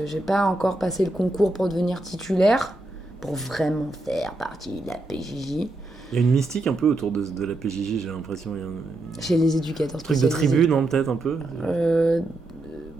j'ai pas encore passé le concours pour devenir titulaire pour vraiment faire partie de la PJJ. Il y a une mystique un peu autour de, de la PJJ, j'ai l'impression. Chez les éducateurs. Un truc de tribu, non, peut-être un peu euh,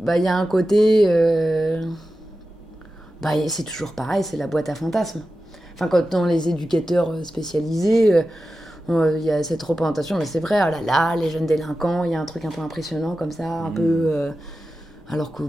Bah, il y a un côté. Euh... Bah, c'est toujours pareil, c'est la boîte à fantasmes. Enfin, quand dans les éducateurs euh, spécialisés, euh, il y a cette représentation, mais c'est vrai, oh là là, les jeunes délinquants, il y a un truc un peu impressionnant comme ça, un mmh. peu. Alors que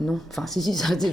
non. Enfin, si, si, ça reste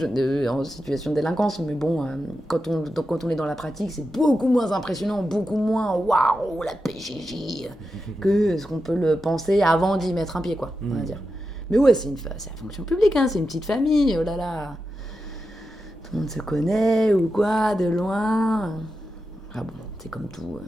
en situation de délinquance, mais bon, euh, quand, on, quand on est dans la pratique, c'est beaucoup moins impressionnant, beaucoup moins waouh, la PJJ, que ce qu'on peut le penser avant d'y mettre un pied, quoi, on va mm. dire. Mais ouais, c'est la fonction publique, hein, c'est une petite famille, oh là là. Tout le monde se connaît ou quoi, de loin. Ah bon, c'est comme tout.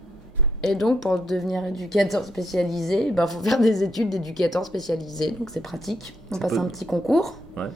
Euh. Et donc, pour devenir éducateur spécialisé, il ben, faut faire des études d'éducateur spécialisé. Donc, c'est pratique. On passe un petit concours. Ouais.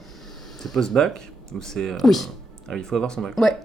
C'est post-bac ou c'est. Euh, oui. Ah, il faut avoir son bac. Ouais.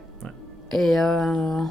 Et euh,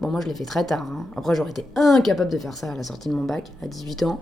bon, moi je l'ai fait très tard. Hein. Après, j'aurais été incapable de faire ça à la sortie de mon bac, à 18 ans.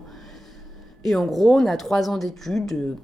Et en gros, on a trois ans d'études. Euh,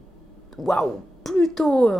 waouh, plutôt.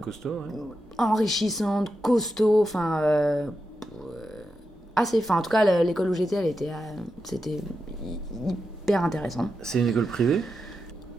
costaud, Enrichissante, costaud, enfin. Assez. Enfin, en tout cas, l'école où j'étais, elle était. C'était hyper intéressant. C'est une école privée?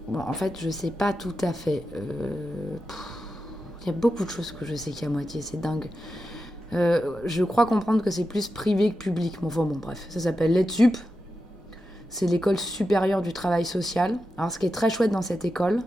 Bon, en fait, je sais pas tout à fait. Euh, il y a beaucoup de choses que je sais qu'à moitié, c'est dingue. Euh, je crois comprendre que c'est plus privé que public. Bon, enfin, bon, bref, ça s'appelle l'EDSUP. C'est l'école supérieure du travail social. Alors, ce qui est très chouette dans cette école,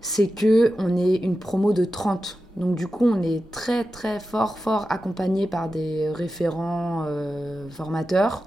c'est que on est une promo de 30. Donc, du coup, on est très, très fort, fort accompagné par des référents euh, formateurs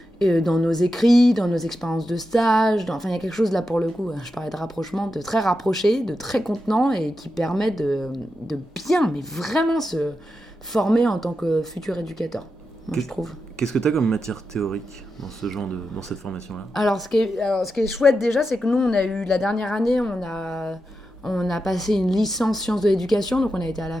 euh, dans nos écrits, dans nos expériences de stage. Enfin, il y a quelque chose là pour le coup, je parlais de rapprochement, de très rapproché, de très contenant et qui permet de, de bien, mais vraiment se former en tant que futur éducateur. je trouve. Qu'est-ce que tu as comme matière théorique dans ce genre de dans cette formation là alors ce, qui est, alors ce qui est chouette déjà c'est que nous on a eu la dernière année on a on a passé une licence sciences de l'éducation, donc on a été à la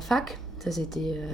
fac. Ça, c'était. euh,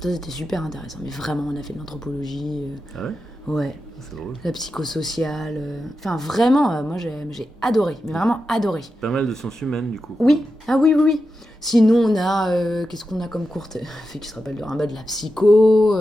ça, c'était super intéressant. Mais vraiment, on a fait de l'anthropologie. euh, Ah ouais? Ouais, C'est drôle. la psychosociale. euh, Enfin, vraiment, moi, j'ai j'ai adoré. Mais vraiment adoré. Pas mal de sciences humaines du coup. Oui, ah oui, oui, oui. Sinon, on a. Qu'est-ce qu'on a comme cours t- fait qui se rappelle de Bah, De la psycho,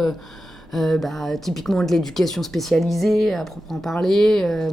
bah, typiquement de l'éducation spécialisée, à proprement parler.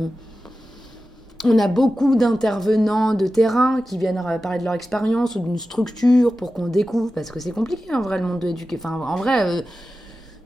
Euh. on a beaucoup d'intervenants de terrain qui viennent euh, parler de leur expérience ou d'une structure pour qu'on découvre, parce que c'est compliqué en vrai le monde de l'éducation. Enfin, en vrai.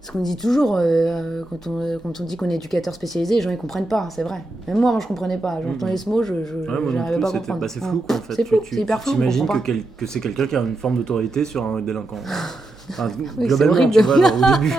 Euh, ce qu'on dit toujours, euh, quand, on, quand on dit qu'on est éducateur spécialisé, les gens ils comprennent pas, c'est vrai. Même moi, avant, je comprenais pas. J'entends Mhm. les mots, je, Ouais, moi plus, pas à comprendre. bah, c'est flou quoi en fait. C'est flou, tu- c'est hyper flou. T'imagines que, pas. quel- que c'est quelqu'un qui a une forme d'autorité sur un délinquant. Enfin, globalement, tu vois, au début,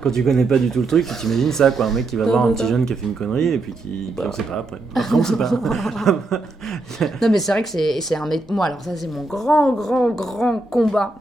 quand tu connais pas du tout le truc, tu t'imagines ça quoi. Un mec qui va Non, voir non, un petit non. jeune qui a fait une connerie et puis qui. Bah. on sait pas après. Après, on sait pas. Non, mais c'est vrai que c'est c'est un métier. Moi, alors, ça, c'est mon grand, grand, grand combat.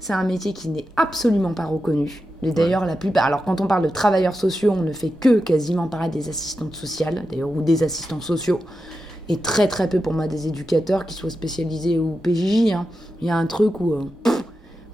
C'est un métier qui n'est absolument pas reconnu. Et d'ailleurs, la plupart. Alors, quand on parle de travailleurs sociaux, on ne fait que quasiment parler des assistantes sociales, d'ailleurs, ou des assistants sociaux. Et très, très peu pour moi des éducateurs qui soient spécialisés ou PJJ. hein. Il y a un truc où. euh, pff,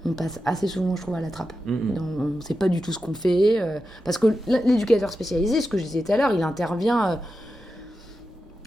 on passe assez souvent, je trouve, à la trappe. Mhm. On ne sait pas du tout ce qu'on fait. euh, parce que l'éducateur spécialisé, ce que je disais tout à l'heure, il intervient.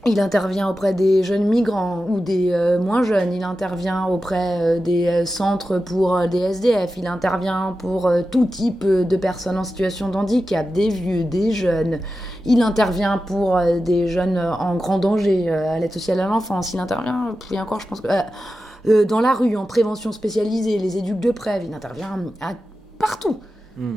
Il intervient auprès des jeunes migrants ou des euh, moins jeunes. Il intervient auprès euh, des euh, centres pour euh, des SDF. Il intervient pour tout type de personnes en situation de handicap, des vieux, des jeunes. Il intervient pour des jeunes en grand danger, à l'aide sociale à l'enfance. Il intervient, puis encore, je pense que. dans la rue, en prévention spécialisée, les éduques de Prève, il intervient à partout. Mhm.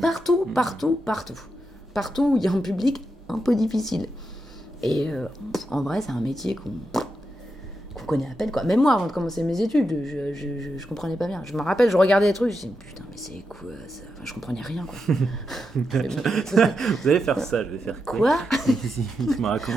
Partout, Mm. partout, partout. Partout où il y a un public un peu difficile. Et euh, en vrai, c'est un métier qu'on qu'on connaît à peine. Quoi. Même moi, avant de commencer mes études, je, je, je, je comprenais pas bien. Je me rappelle, je regardais les trucs, je me disais, putain, mais c'est quoi ça? Enfin, Je comprenais rien, quoi. Vous allez faire ça, je vais faire quoi?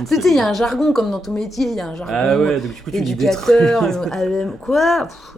Sais, il y a un jargon, comme dans tout métier, il y a un jargon. Ah ouais, donc du coup tu dis des trucs. éducateur, quoi? Pff.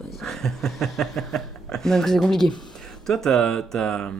Donc c'est compliqué. Toi, t'as,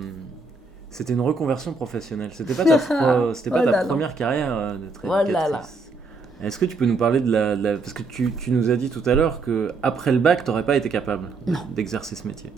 c'était une reconversion professionnelle. C'était pas ta, pro- c'était pas Oh ta là là. première carrière euh, d'être Oh là éducatrice. là. Est-ce que tu peux nous parler de la, de la- parce que tu, tu nous as dit tout à l'heure que après le bac, t'aurais pas été capable de- d'exercer ce métier.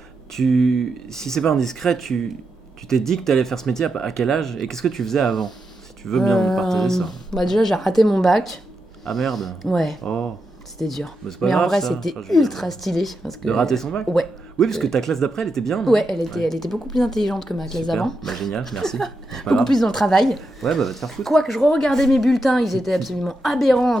Tu, si c'est pas indiscret, tu, tu t'es dit que t'allais faire ce métier à, quel âge? Et qu'est-ce que tu faisais avant? Si tu veux bien nous partager Euh, ça. Bah déjà, j'ai raté mon bac. Ah merde. Ouais, Oh. c'était dur. Bah, Mais en vrai, c'était ultra stylé. Parce que... De rater son bac? Ouais, Oui, parce que ta classe d'après, elle était bien. ouais, elle était, elle était beaucoup plus intelligente que ma classe d'avant. Bah, génial, merci. Beaucoup plus dans le travail. Ouais, bah va te faire foutre. Quoique je regardais mes bulletins, ils étaient absolument aberrants en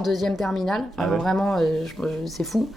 deuxième terminale. Ah ouais. Vraiment, euh, je- c'est fou.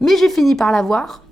Mais j'ai fini par l'avoir.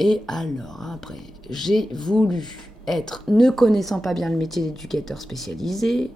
Et alors, après, j'ai voulu être, ne connaissant pas bien le métier d'éducateur spécialisé,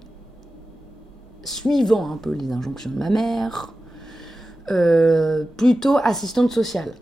suivant un peu les injonctions de ma mère, euh, plutôt assistante sociale.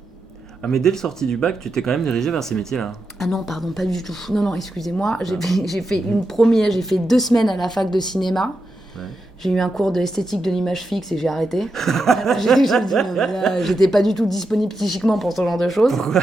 Ah, mais dès le sorti du bac, tu t'es quand même dirigé vers ces métiers-là. Ah non, pardon, pas du tout. Non, non, excusez-moi. J'ai Ah. fait, j'ai fait une première, j'ai fait deux semaines à la fac de cinéma. Ouais. J'ai eu un cours d'esthétique de l'image fixe et j'ai arrêté. J'étais pas du tout disponible psychiquement pour ce genre de choses. Pourquoi?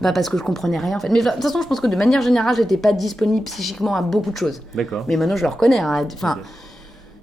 Bah parce que je comprenais rien en fait. Mais de toute façon, je pense que de manière générale, j'étais pas disponible psychiquement à beaucoup de choses. D'accord. Mais maintenant, je le reconnais. hein. Enfin,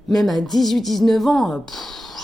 même à 18-19 ans, euh, pff,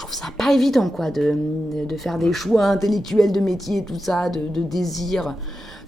trouve ça pas évident quoi, de, de- faire des choix intellectuels de métier, tout ça, de, de désir.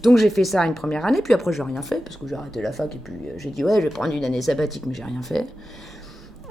Donc j'ai fait ça une première année, puis après j'ai rien fait, parce que j'ai arrêté la fac, et puis euh, j'ai dit ouais, je vais prendre une année sabbatique, mais j'ai rien fait.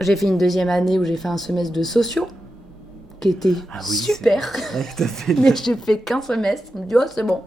J'ai fait une deuxième année où j'ai fait un semestre de sociaux, qui était Ah oui, super, Ouais, t'as fait. mais j'ai fait qu'un semestre. Je me dis oh c'est bon,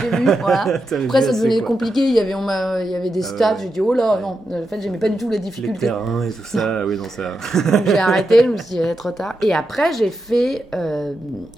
j'ai vu, voilà. T'avais Après, ça devenait compliqué. Il y avait, on m'a- il y avait des Ah stats. J'ai dit, oh là, non. En fait, j'aimais pas du tout la Les difficulté. terrains et tout ça, oui, non, ça. Donc, j'ai arrêté. Je me suis dit, trop tard. Et après, j'ai fait. euh,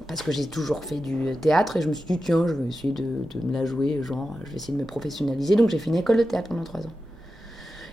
parce que j'ai toujours fait du théâtre. Et je me suis dit, tiens, je vais essayer de, de me la jouer. Genre, je vais essayer de me professionnaliser. Donc, j'ai fait une école de théâtre pendant trois ans.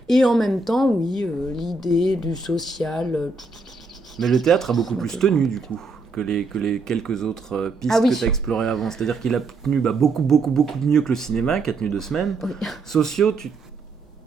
Et en même temps, oui, euh, l'idée du social. euh, Mais le théâtre a beaucoup plus tenu, du coup, que les, que les quelques autres euh, pistes Ah oui. que tu as explorées avant. C'est-à-dire qu'il a tenu bah, beaucoup, beaucoup, beaucoup mieux que le cinéma, qui a tenu deux semaines. Oui. Sociaux, tu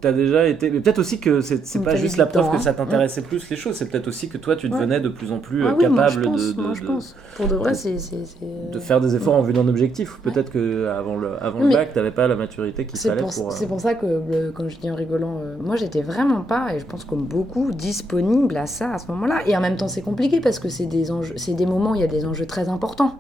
tu as déjà été. Mais peut-être aussi que c'est pas juste la preuve temps, que hein. ça t'intéressait plus les choses, c'est peut-être aussi que toi tu Ouais. devenais de plus en plus euh, oui, moi, je capable pense, de, de- moi, je de- pense. Pour de vrai, c'est. c'est- c'est- de faire des efforts en vue d'un objectif. Peut-être que avant le, avant le Mais- bac, t'avais pas la maturité qu'il fallait pour, pour. euh, c'est pour ça que, le- comme je dis en rigolant, euh, moi j'étais vraiment pas, et je pense comme beaucoup, disponible à ça à ce moment-là. Et en même temps, c'est compliqué parce que c'est des, enjeux, c'est des moments où il y a des enjeux très importants.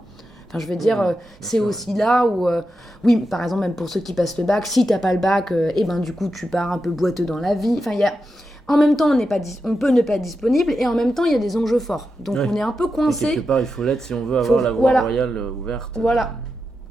Enfin, je veux dire, euh, c'est aussi là où, euh, oui, par exemple, même pour ceux qui passent le bac, si t'as pas le bac, euh, et ben du coup, tu pars un peu boiteux dans la vie. Enfin, il y a. En même temps, on, n'est pas on peut ne pas être disponible, et en même temps, il y a des enjeux forts. Donc, Ouais. on est un peu Et coincé. quelque part, il faut l'être si on veut Faut- avoir la voie voilà. royale euh, ouverte. Voilà.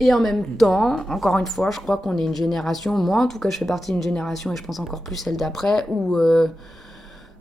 Et en même temps, encore une fois, je crois qu'on est une génération, moi en tout cas je fais partie d'une génération et je pense encore plus celle d'après, où, euh,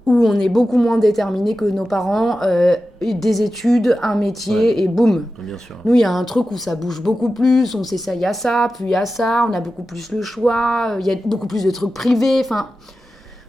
où on est beaucoup moins déterminé que nos parents, euh, des études, un métier et boum. Bien sûr. Nous, il y a un truc où ça bouge beaucoup plus, on s'essaye à ça, puis à ça, on a beaucoup plus le choix, euh, il y a beaucoup plus de trucs privés, enfin...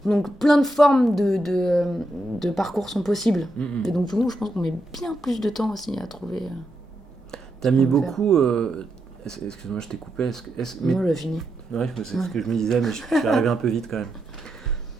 Donc plein de formes de, de, de parcours sont possibles. Mm, mm. Et donc du coup, je pense qu'on met bien plus de temps aussi à trouver... euh, T'as mis beaucoup. euh, Excuse-moi, je t'ai coupé. Est-ce est-ce- mais- Moi, fini. Ouais, c'est ce que je me disais, mais je, je suis arrivé un peu vite quand même.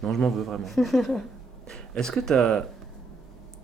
Non, je m'en veux vraiment. Est-ce que t'as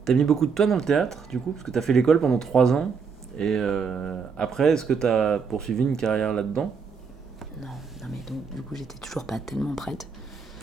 as mis beaucoup de toi dans le théâtre, du coup? Parce que t'as fait l'école pendant trois ans. Et euh, après, est-ce que t'as poursuivi une carrière là-dedans? Non, non mais donc du coup j'étais toujours pas tellement prête.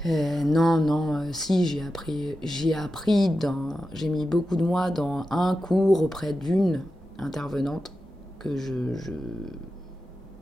Euh, non, non, euh, si j'ai appris, j'ai appris dans, j'ai mis beaucoup de mois dans un cours auprès d'une intervenante que je, je-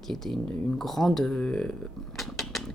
qui était une, une grande euh,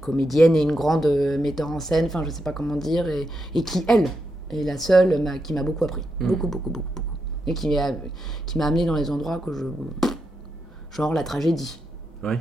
comédienne et une grande euh, metteur en scène, enfin je sais pas comment dire, et, et qui elle est la seule m'a- qui m'a beaucoup appris, Mm. beaucoup, beaucoup, beaucoup, beaucoup, et qui m'a, qui m'a amené dans les endroits que je, genre la tragédie. Oui.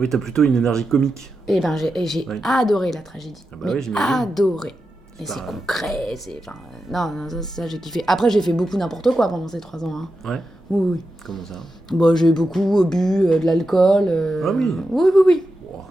Oui, t'as plutôt une énergie comique. Et ben j'ai et adoré la tragédie. Ah bah Mais oui, adoré. Et C'est c'est pas- concret, c'est enfin non, non ça, ça, j'ai kiffé. Après j'ai fait beaucoup n'importe quoi pendant ces trois ans. hein. Ouais. Oui oui. Comment ça Bon j'ai beaucoup bu euh, de l'alcool. euh, Ah oui. Oui oui oui. Wow.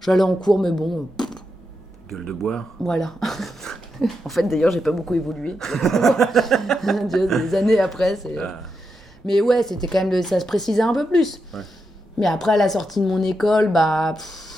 J'allais en cours mais bon euh, Gueule de bois. voilà. en fait d'ailleurs j'ai pas beaucoup évolué. Des années après c'est. Ah, Mais ouais, c'était quand même de- ça se précisait un peu plus. Ouais. Mais après, à la sortie de mon école, bah. pff,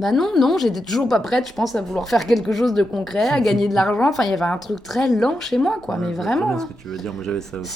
Bah non, non, j'étais toujours pas prête, je pense, à vouloir faire quelque chose de concret, à gagner de l'argent. Enfin, il y avait un truc très lent chez moi, quoi. ouais, mais vraiment. très bien hein. ce que tu veux dire, moi j'avais ça aussi.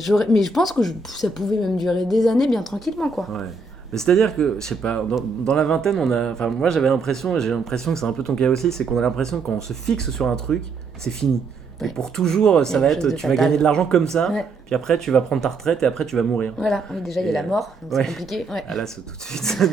C'est, euh, mais je pense que je- ça pouvait même durer des années bien tranquillement, quoi. Ouais. Mais c'est-à-dire que, je sais pas, dans, dans la vingtaine, on a. Enfin, moi j'avais l'impression, et j'ai l'impression que c'est un peu ton cas aussi, c'est qu'on a l'impression que quand on se fixe sur un truc, c'est fini. Et Ouais. pour toujours, ça va être, tu vas gagner de l'argent comme ça, Ouais. puis après tu vas prendre ta retraite et après tu vas mourir. Voilà, oui, déjà, il y a Et, la mort, donc ouais. c'est compliqué. Ah là, c'est tout de suite, ça,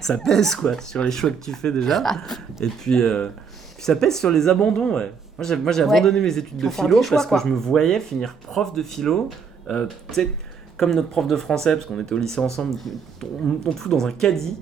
ça pèse quoi, sur les choix que tu fais déjà. Et puis, euh, puis ça pèse sur les abandons, ouais. Moi j'ai, abandonné mes études de philo choix, parce que je me voyais finir prof de philo. euh, tu sais, comme notre prof de français, parce qu'on était au lycée ensemble, on, on fout dans un caddie,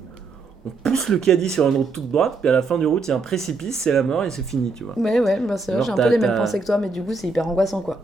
on pousse le caddie sur une route toute droite, puis à la fin du route, il y a un précipice, c'est la mort et c'est fini, tu vois. Ouais, ouais, bah, c'est vrai, j'ai un peu les mêmes pensées que toi, mais du coup, c'est hyper angoissant, quoi.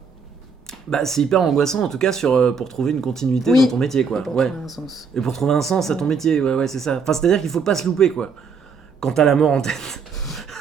Bah, c'est hyper angoissant en tout cas sur, euh, pour trouver une continuité Oui. dans ton métier, quoi. Et pour Ouais. trouver un sens. Et pour trouver un sens à ton métier, ouais, ouais, c'est ça. Enfin, c'est-à-dire qu'il faut pas se louper, quoi. Quand t'as la mort en tête.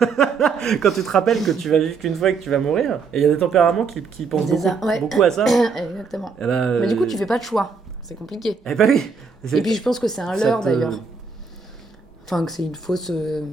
Quand tu te rappelles que tu vas vivre qu'une fois et que tu vas mourir. Et il y a des tempéraments qui, qui pensent beaucoup, ouais. beaucoup à ça. Exactement. Eh ben, Mais du coup, euh, tu fais pas de choix. C'est compliqué. Eh ben oui. Et puis je pense que c'est un leurre te- d'ailleurs. Enfin, que c'est une fausse. euh,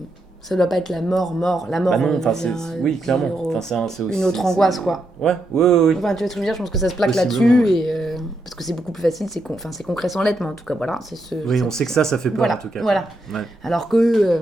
Ça doit pas être la mort, mort. La mort, Bah non, on enfin, c'est- vient, oui, clairement. euh, Enfin, c'est un- c'est aussi- une autre angoisse, quoi. Ouais, ouais, ouais, ouais. Enfin, tu vois ce que je veux dire Je pense que ça se plaque là-dessus. ouais. et euh, Parce que c'est beaucoup plus facile. C'est con... enfin, c'est concret sans lettres, mais en tout cas, voilà. c'est ce... Oui, on sait que ça, ça fait peur Voilà, en tout cas. voilà. Ouais. Alors que. euh,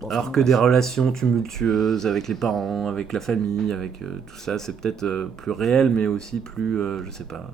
bon, Alors enfin, que des relations tumultueuses avec les parents, avec la famille, avec euh, tout ça, c'est peut-être euh, plus réel, mais aussi plus, euh, je sais pas,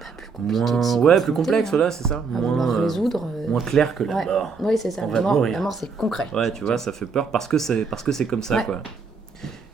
Bah, plus compliqué moins, ouais, plus complexe, hein. voilà, c'est ça, moins, euh, résoudre. euh, moins clair que la ouais. mort. Oui, c'est ça. La mort, c'est concret. Ouais, tu vois, ça fait peur parce que c'est parce que c'est comme ça, Ouais. quoi.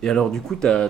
Et alors, du coup, tu as,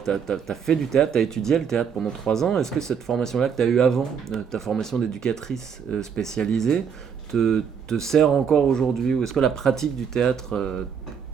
fait du théâtre, tu as étudié le théâtre pendant trois ans. Est-ce que cette formation-là que tu as eue avant, euh, ta formation d'éducatrice spécialisée, te, te sert encore aujourd'hui Ou est-ce que la pratique du théâtre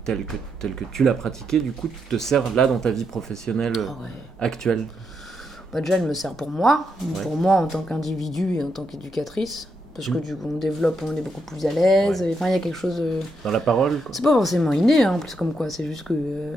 telle, que, telle que tu l'as pratiquée, du coup, te sert là dans ta vie professionnelle Ah ouais. actuelle? Bah, déjà, elle me sert pour moi, Ouais. pour moi en tant qu'individu et en tant qu'éducatrice. Parce que Mm. du coup, on développe, on est beaucoup plus à l'aise. Enfin, il y a quelque chose. Dans la parole. C'est pas forcément inné, hein, en plus, comme quoi. C'est juste que. euh,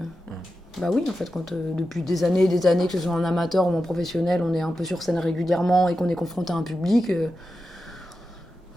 Bah oui, en fait, quand euh, depuis des années et des années, que ce soit en amateur ou en professionnel, on est un peu sur scène régulièrement et qu'on est confronté à un public. euh,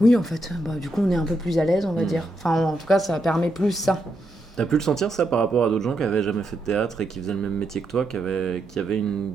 Oui, en fait, bah, du coup, on est un peu plus à l'aise, on va Mm. dire. Enfin, en tout cas, ça permet plus ça. T'as pu le sentir ça par rapport à d'autres gens qui avaient jamais fait de théâtre et qui faisaient le même métier que toi, qui avaient, qui avaient une.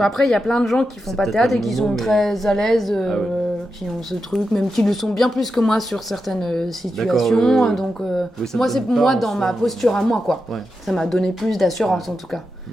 Après, il y a plein de gens qui font pas théâtre et qui sont mais- très à l'aise, euh, qui ont ce truc, même qui le sont bien plus que moi sur certaines euh, situations. ouais. Donc, euh, Oui, moi, c'est moi dans ma hein. posture à moi, quoi. Ouais. Ça m'a donné plus d'assurance Ouais. en tout cas. Hmm.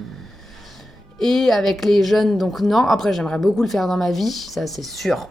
Et avec les jeunes, donc non. Après, j'aimerais beaucoup le faire dans ma vie, ça c'est sûr.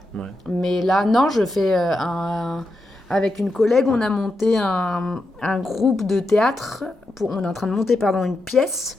Mais là, non, je fais un. Avec une collègue, on a monté un, un groupe de théâtre. Pour, on est en train de monter pardon, une pièce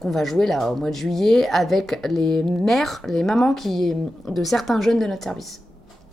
qu'on va jouer là au mois de juillet avec les mères, les mamans qui, de certains jeunes de notre service.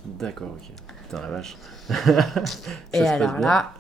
D'accord, ok. Putain la vache. Et alors là,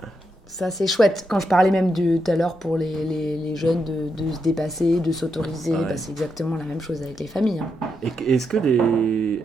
ça c'est chouette. Quand je parlais même tout à l'heure pour les, les, les jeunes de, de se dépasser, de s'autoriser, Ah ouais. bah, c'est exactement la même chose avec les familles. hein. Est-ce que les.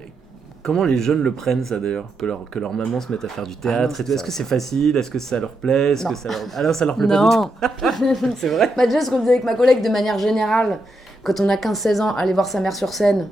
Comment les jeunes le prennent ça d'ailleurs que leur, que leur maman se mette à faire du Ah non, théâtre c'est et tout Est-ce que c'est facile? Est-ce que ça leur plaît? Est-ce Non. que ça leur... Ah non, ça leur plaît pas du Non, tout. C'est vrai? Bah, déjà ce qu'on disait avec ma collègue de manière générale, quand on a 15-16 ans, aller voir sa mère sur scène,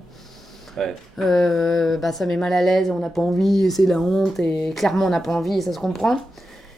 Ouais. euh, bah, ça met mal à l'aise, on n'a pas envie, et c'est la honte, et clairement on n'a pas envie, et ça se comprend.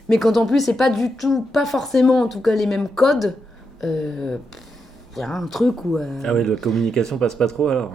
Mais quand en plus c'est pas du tout, pas forcément en tout cas les mêmes codes, il y a un truc où... euh, Ah ouais, la communication passe pas trop alors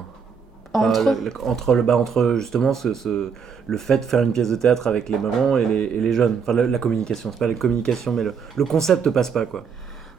entre... Enfin, le- entre, le, bah, entre justement ce, ce- le fait de faire une pièce de théâtre avec les mamans et les, et les jeunes. Enfin, la, la communication, c'est pas la communication, mais le, le concept passe pas quoi.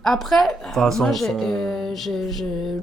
Après, Enfin, sans- moi, j'ai, sans- euh, je- je-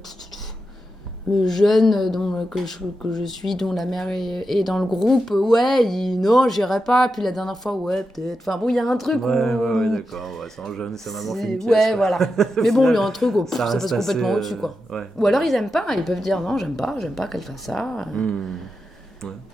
le jeune dont, que, je, que je suis, dont la mère est, est dans le groupe, ouais, il, non, j'irai pas. Puis la dernière fois, ouais, peut-être. Enfin bon, il y a un truc Ouais, où... ouais, ouais, d'accord. Ouais, c'est un jeune et sa maman fait une c'est- pièce. Ouais, quoi. voilà. Mais bon, il y a un truc pff, Ça ça, passe complètement au-dessus, quoi. euh, Ouais. Ou alors ils aiment pas, ils peuvent dire non, j'aime pas, j'aime pas qu'elle fasse ça. Hmm.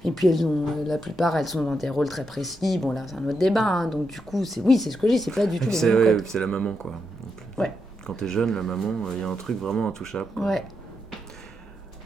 Et puis elles ont, la plupart, elles sont dans des rôles très précis. Bon là, c'est un autre débat. hein. Donc du coup, c'est oui, c'est ce que dis, c'est pas du tout c'est ouais, c'est la maman quoi. plus. Ouais. Quand t'es jeune, la maman, il y a un truc vraiment intouchable. quoi. Ouais.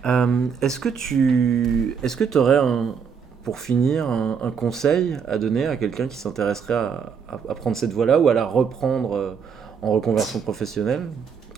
Euh, est-ce que tu est-ce que aurais un pour finir un, un conseil à donner à quelqu'un qui s'intéresserait à, à- à prendre cette voie-là ou à la reprendre euh, en reconversion professionnelle?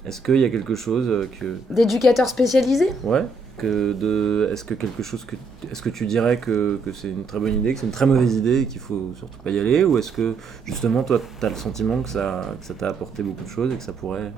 Est-ce qu'il y a quelque chose euh, que D'éducateurs spécialisés ouais que de est-ce que quelque chose que est-ce que tu dirais que, que c'est une très bonne idée que c'est une très mauvaise idée et qu'il faut surtout pas y aller? Ou est-ce que justement toi tu as le sentiment que ça que ça t'a apporté beaucoup de choses et que ça pourrait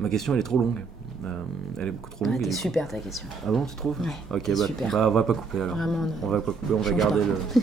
ma question elle est trop longue Euh, elle est beaucoup trop longue coup- super ta question. ah bon, tu trouves Ouais, Ok, bah, super. bah, on va pas couper alors. Vraiment. non. On va pas couper, on va garder pas. le.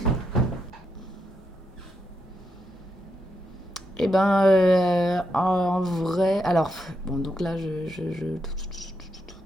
Eh ben, euh, en vrai, alors, bon, donc là, je, je, je-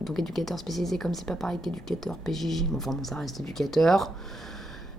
donc éducateur spécialisé, comme c'est pas pareil qu'éducateur PJJ, bon, enfin, bon, ça reste éducateur,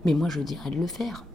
mais moi, je dirais de le faire.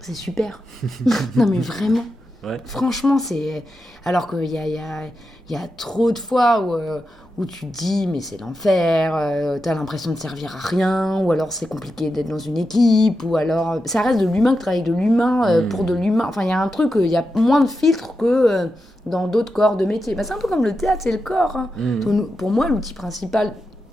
C'est super. non, mais vraiment. Ouais. Franchement, c'est. Alors qu'il y a, y, a, il y a trop de fois où, euh, où tu te dis, mais c'est l'enfer, euh, t'as l'impression de servir à rien, ou alors c'est compliqué d'être dans une équipe, ou alors. Ça reste de l'humain, travailles avec de l'humain euh, Mm. pour de l'humain. Enfin, il y a un truc, il y a moins de filtres que dans d'autres corps de métier. Bah, c'est un peu comme le théâtre, c'est le corps. hein. Hmm. Pour, pour moi, l'outil principal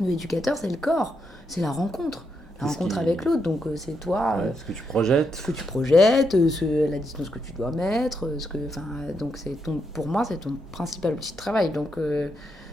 de l'éducateur, c'est le corps. C'est la rencontre. La rencontre qui- avec l'autre. Donc, euh, c'est toi. euh, Ouais, ce que tu projettes. ce que tu projettes, euh, ce- la distance que tu dois mettre, ce que, donc c'est ton, pour moi c'est ton principal outil de travail. Donc euh,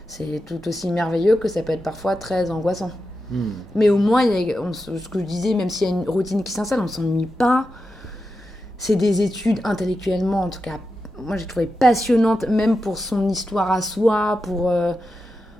c'est tout aussi merveilleux que ça peut être parfois très angoissant. Hmm. Mais au moins, il y a- on ce que je disais, même s'il y a une routine qui s'installe, on s'ennuie pas. C'est des études intellectuellement, en tout cas, moi j'ai trouvé passionnantes, même pour son histoire à soi, pour euh,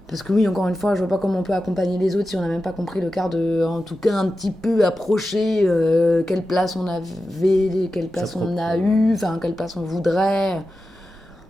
parce que oui, encore une fois, je vois pas comment on peut accompagner les autres si on n'a même pas compris le quart de, en tout cas, un petit peu approcher euh, quelle place on avait, quelle place on a propre- eu, enfin quelle place on voudrait.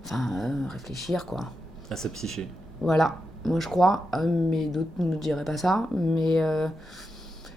Enfin, euh, réfléchir quoi. À sa psyché. Voilà, moi je crois, euh, mais d'autres ne diraient pas ça. Mais, euh,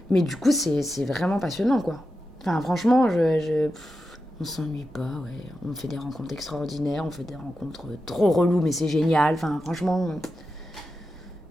mais du coup, c'est vraiment passionnant, quoi. Enfin, franchement, je, je- on s'ennuie pas, ouais. On fait des rencontres extraordinaires, on fait des rencontres trop reloues, mais c'est génial. Enfin, franchement,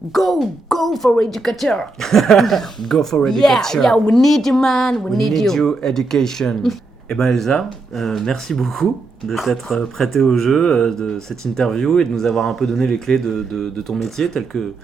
go, go for educator. Go for Yeah, education. yeah, we need you, man, we, We need, need you. you education. Eh ben Elsa, euh, merci beaucoup de t'être euh, prêtée au jeu euh, de cette interview et de nous avoir un peu donné les clés de, de- de ton métier tel que,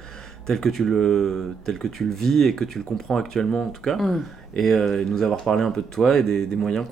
tel, que tu le, tel que tu le vis et que tu le comprends actuellement en tout cas. Mm. Et, euh, et nous avoir parlé un peu de toi et des, des moyens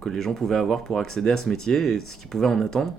que les gens pouvaient avoir pour accéder à ce métier et ce qu'ils pouvaient en attendre.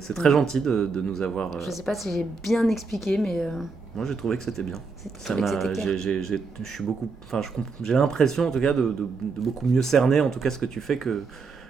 C'est très gentil de, de nous avoir... euh, Je sais pas si j'ai bien expliqué, mais euh, moi j'ai trouvé que c'était bien. je suis beaucoup, enfin, j'ai l'impression en tout cas de, de- de beaucoup mieux cerner en tout cas ce que tu fais que,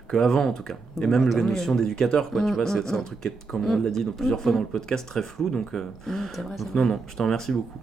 que avant en tout cas. Et même la notion d'éducateur, quoi. tu Mm, vois, c'est mm, un mm. truc qui est, comme on l'a dit dans plusieurs fois dans le podcast, très flou. Donc, euh, vrai, donc non, non, je t'en remercie beaucoup.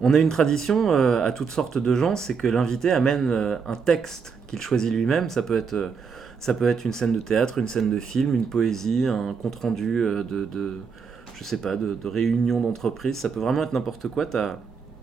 On a une tradition euh, à toutes sortes de gens, c'est que l'invité amène un texte qu'il choisit lui-même. Ça peut être, ça peut être une scène de théâtre, une scène de film, une poésie, un compte rendu euh, de, de, je sais pas, de, de réunion d'entreprise. Ça peut vraiment être n'importe quoi. Tu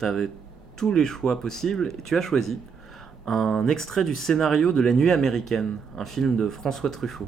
avais tous les choix possibles et tu as choisi un extrait du scénario de La Nuit américaine, un film de François Truffaut.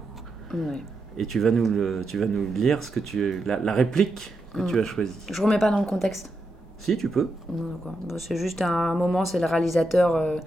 Ouais. Et tu vas nous, le, tu vas nous lire ce que tu, la, la réplique que Mm. tu as choisie. Je remets pas dans le contexte. Si, tu peux. Non. Bon, c'est juste un moment, c'est le réalisateur euh,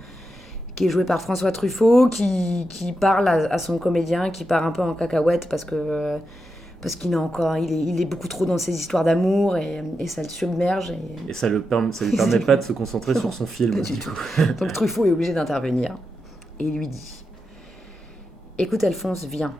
qui est joué par François Truffaut qui, qui parle à, à son comédien, qui part un peu en cacahuète parce que parce qu'il est encore, il est, il est beaucoup trop dans ses histoires d'amour et, et ça le submerge. Et... Et ça ne ça lui permet pas de se concentrer sur son film. Pas du tout. Donc Truffaut est obligé d'intervenir et il lui dit Écoute Alphonse, viens.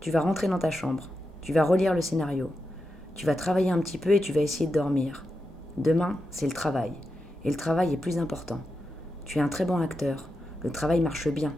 Tu vas rentrer dans ta chambre. Tu vas relire le scénario. Tu vas travailler un petit peu et tu vas essayer de dormir. Demain, c'est le travail. Et le travail est plus important. Tu es un très bon acteur. Le travail marche bien.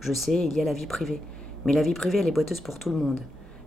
Je sais, il y a la vie privée. Mais la vie privée, elle est boiteuse pour tout le monde.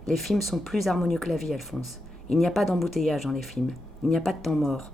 Les films sont plus harmonieux que la vie, Alphonse. Il n'y a pas d'embouteillage dans les films. Il n'y a pas de temps mort.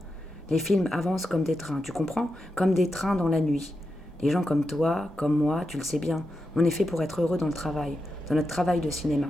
Les films avancent comme des trains, tu comprends? Comme des trains dans la nuit. Les gens comme toi, comme moi, tu le sais bien, on est fait pour être heureux dans le travail, dans notre travail de cinéma.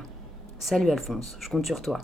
Salut Alphonse, je compte sur toi.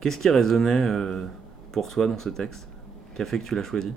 Qu'est-ce qui résonnait euh, pour toi dans ce texte? Qui a fait que tu l'as choisi?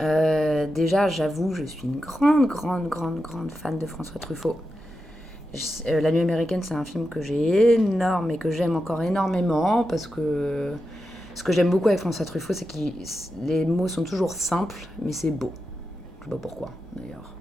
Euh, déjà, j'avoue, je suis une grande, grande, grande, grande fan de François Truffaut. Euh, La Nuit américaine, c'est un film que j'ai énorme et que j'aime encore énormément parce que ce que j'aime beaucoup avec François Truffaut, c'est que les mots sont toujours simples, mais c'est beau. Je sais pas pourquoi, d'ailleurs.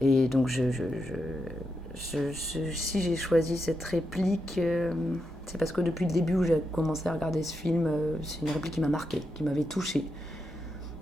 Et donc, je, je- si j'ai choisi cette réplique, euh, c'est parce que depuis le début où j'ai commencé à regarder ce film, c'est une réplique qui m'a marqué, qui m'avait touchée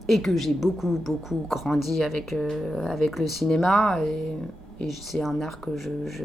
et que j'ai beaucoup beaucoup grandi avec euh, avec le cinéma et, et c'est un art que je je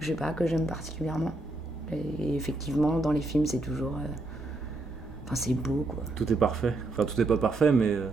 je sais pas que j'aime particulièrement et, et effectivement dans les films c'est toujours euh, enfin c'est beau quoi Tout est parfait. Enfin, tout n'est pas parfait, mais euh,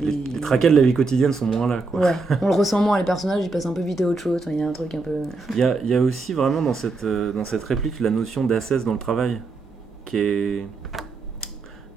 les, Et- les tracas de la vie quotidienne sont moins là. Quoi. ouais on le ressent moins les personnages ils passent un peu vite à autre chose il y a un truc un peu Il y a, y a aussi vraiment dans cette, dans cette réplique la notion d'assesse dans le travail, qui est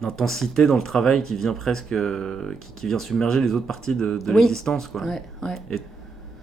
d'intensité dans le travail qui vient presque, euh, qui, qui vient submerger les autres parties de, de Oui. l'existence. Quoi. ouais ouais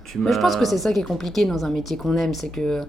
Tu Mais je pense que c'est ça qui est compliqué dans un métier qu'on aime, c'est que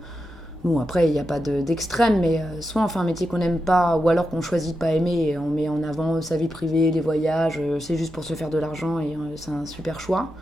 bon après il n'y a pas de- d'extrême, mais euh, soit on fait un métier qu'on n'aime pas, ou alors qu'on choisit de pas aimer, et on met en avant sa vie privée, les voyages, euh, c'est juste pour se faire de l'argent et euh, c'est un super choix.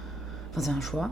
Enfin c'est un choix.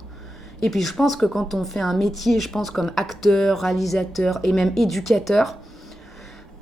Et puis je pense que quand on fait un métier, je pense comme acteur, réalisateur et même éducateur,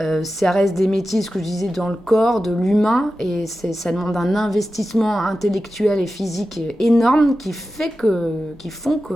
euh, ça reste des métiers, ce que je disais, dans le corps, de l'humain, et ça demande un investissement intellectuel et physique énorme qui fait que, qui font que,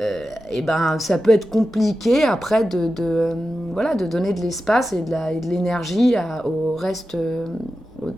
euh, eh ben, ça peut être compliqué après de, de, euh, voilà, de donner de l'espace et de et l'énergie à- au reste, euh,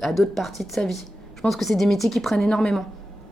à d'autres parties de sa vie. Je pense que c'est des métiers qui prennent énormément,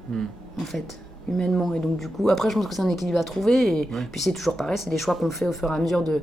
Hmm. en fait, humainement, et donc du coup, après, je pense que c'est un équilibre à trouver, et Ouais. puis c'est toujours pareil, c'est des choix qu'on fait au fur et à mesure de,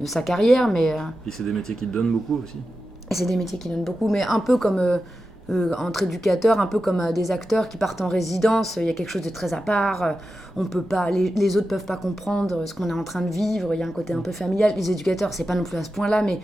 de sa carrière, mais euh, Puis c'est des métiers qui te donnent beaucoup aussi. et c'est des métiers qui donnent beaucoup, mais un peu comme euh, euh, entre éducateurs, un peu comme euh, des acteurs qui partent en résidence, il y a quelque chose de très à part, euh, on peut pas, les, les autres peuvent pas comprendre ce qu'on est en train de vivre, il y a un côté un peu familial. Les éducateurs, c'est pas non plus à ce point-là, mais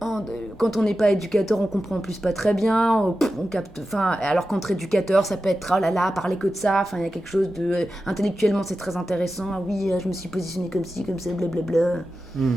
en- euh, quand on n'est pas éducateur, on comprend en plus pas très bien, on, capte, enfin, alors qu'entre éducateurs, ça peut être oh là là, parler que de ça, enfin, il y a quelque chose de euh, intellectuellement, c'est très intéressant. Ah oui, euh, je me suis positionnée comme ci, comme ça, blablabla. Hmm.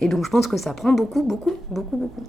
Et donc je pense que ça prend beaucoup, beaucoup, beaucoup, beaucoup.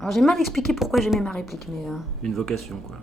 Alors j'ai mal expliqué pourquoi j'aimais ma réplique, mais euh, Une vocation, quoi.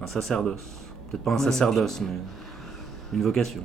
Un sacerdoce. Peut-être pas un Ouais, sacerdoce, mais une vocation.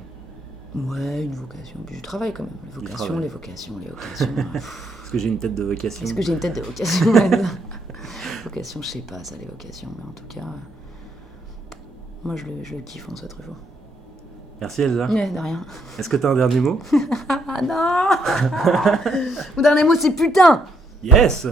ouais, une vocation. Puis je travaille quand même. Les vocations, les vocations, les vocations. Est-ce que j'ai une tête de vocation Est-ce que j'ai une tête de vocation. Vocation, je sais pas ça, les vocations, mais en tout cas, euh, moi je le, je le kiffe en ce. Merci Elsa. Ouais, de rien. Est-ce que t'as un dernier mot? Ah non Mon dernier mot c'est putain Yes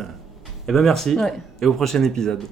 Eh ben merci. Ouais. Et au prochain épisode.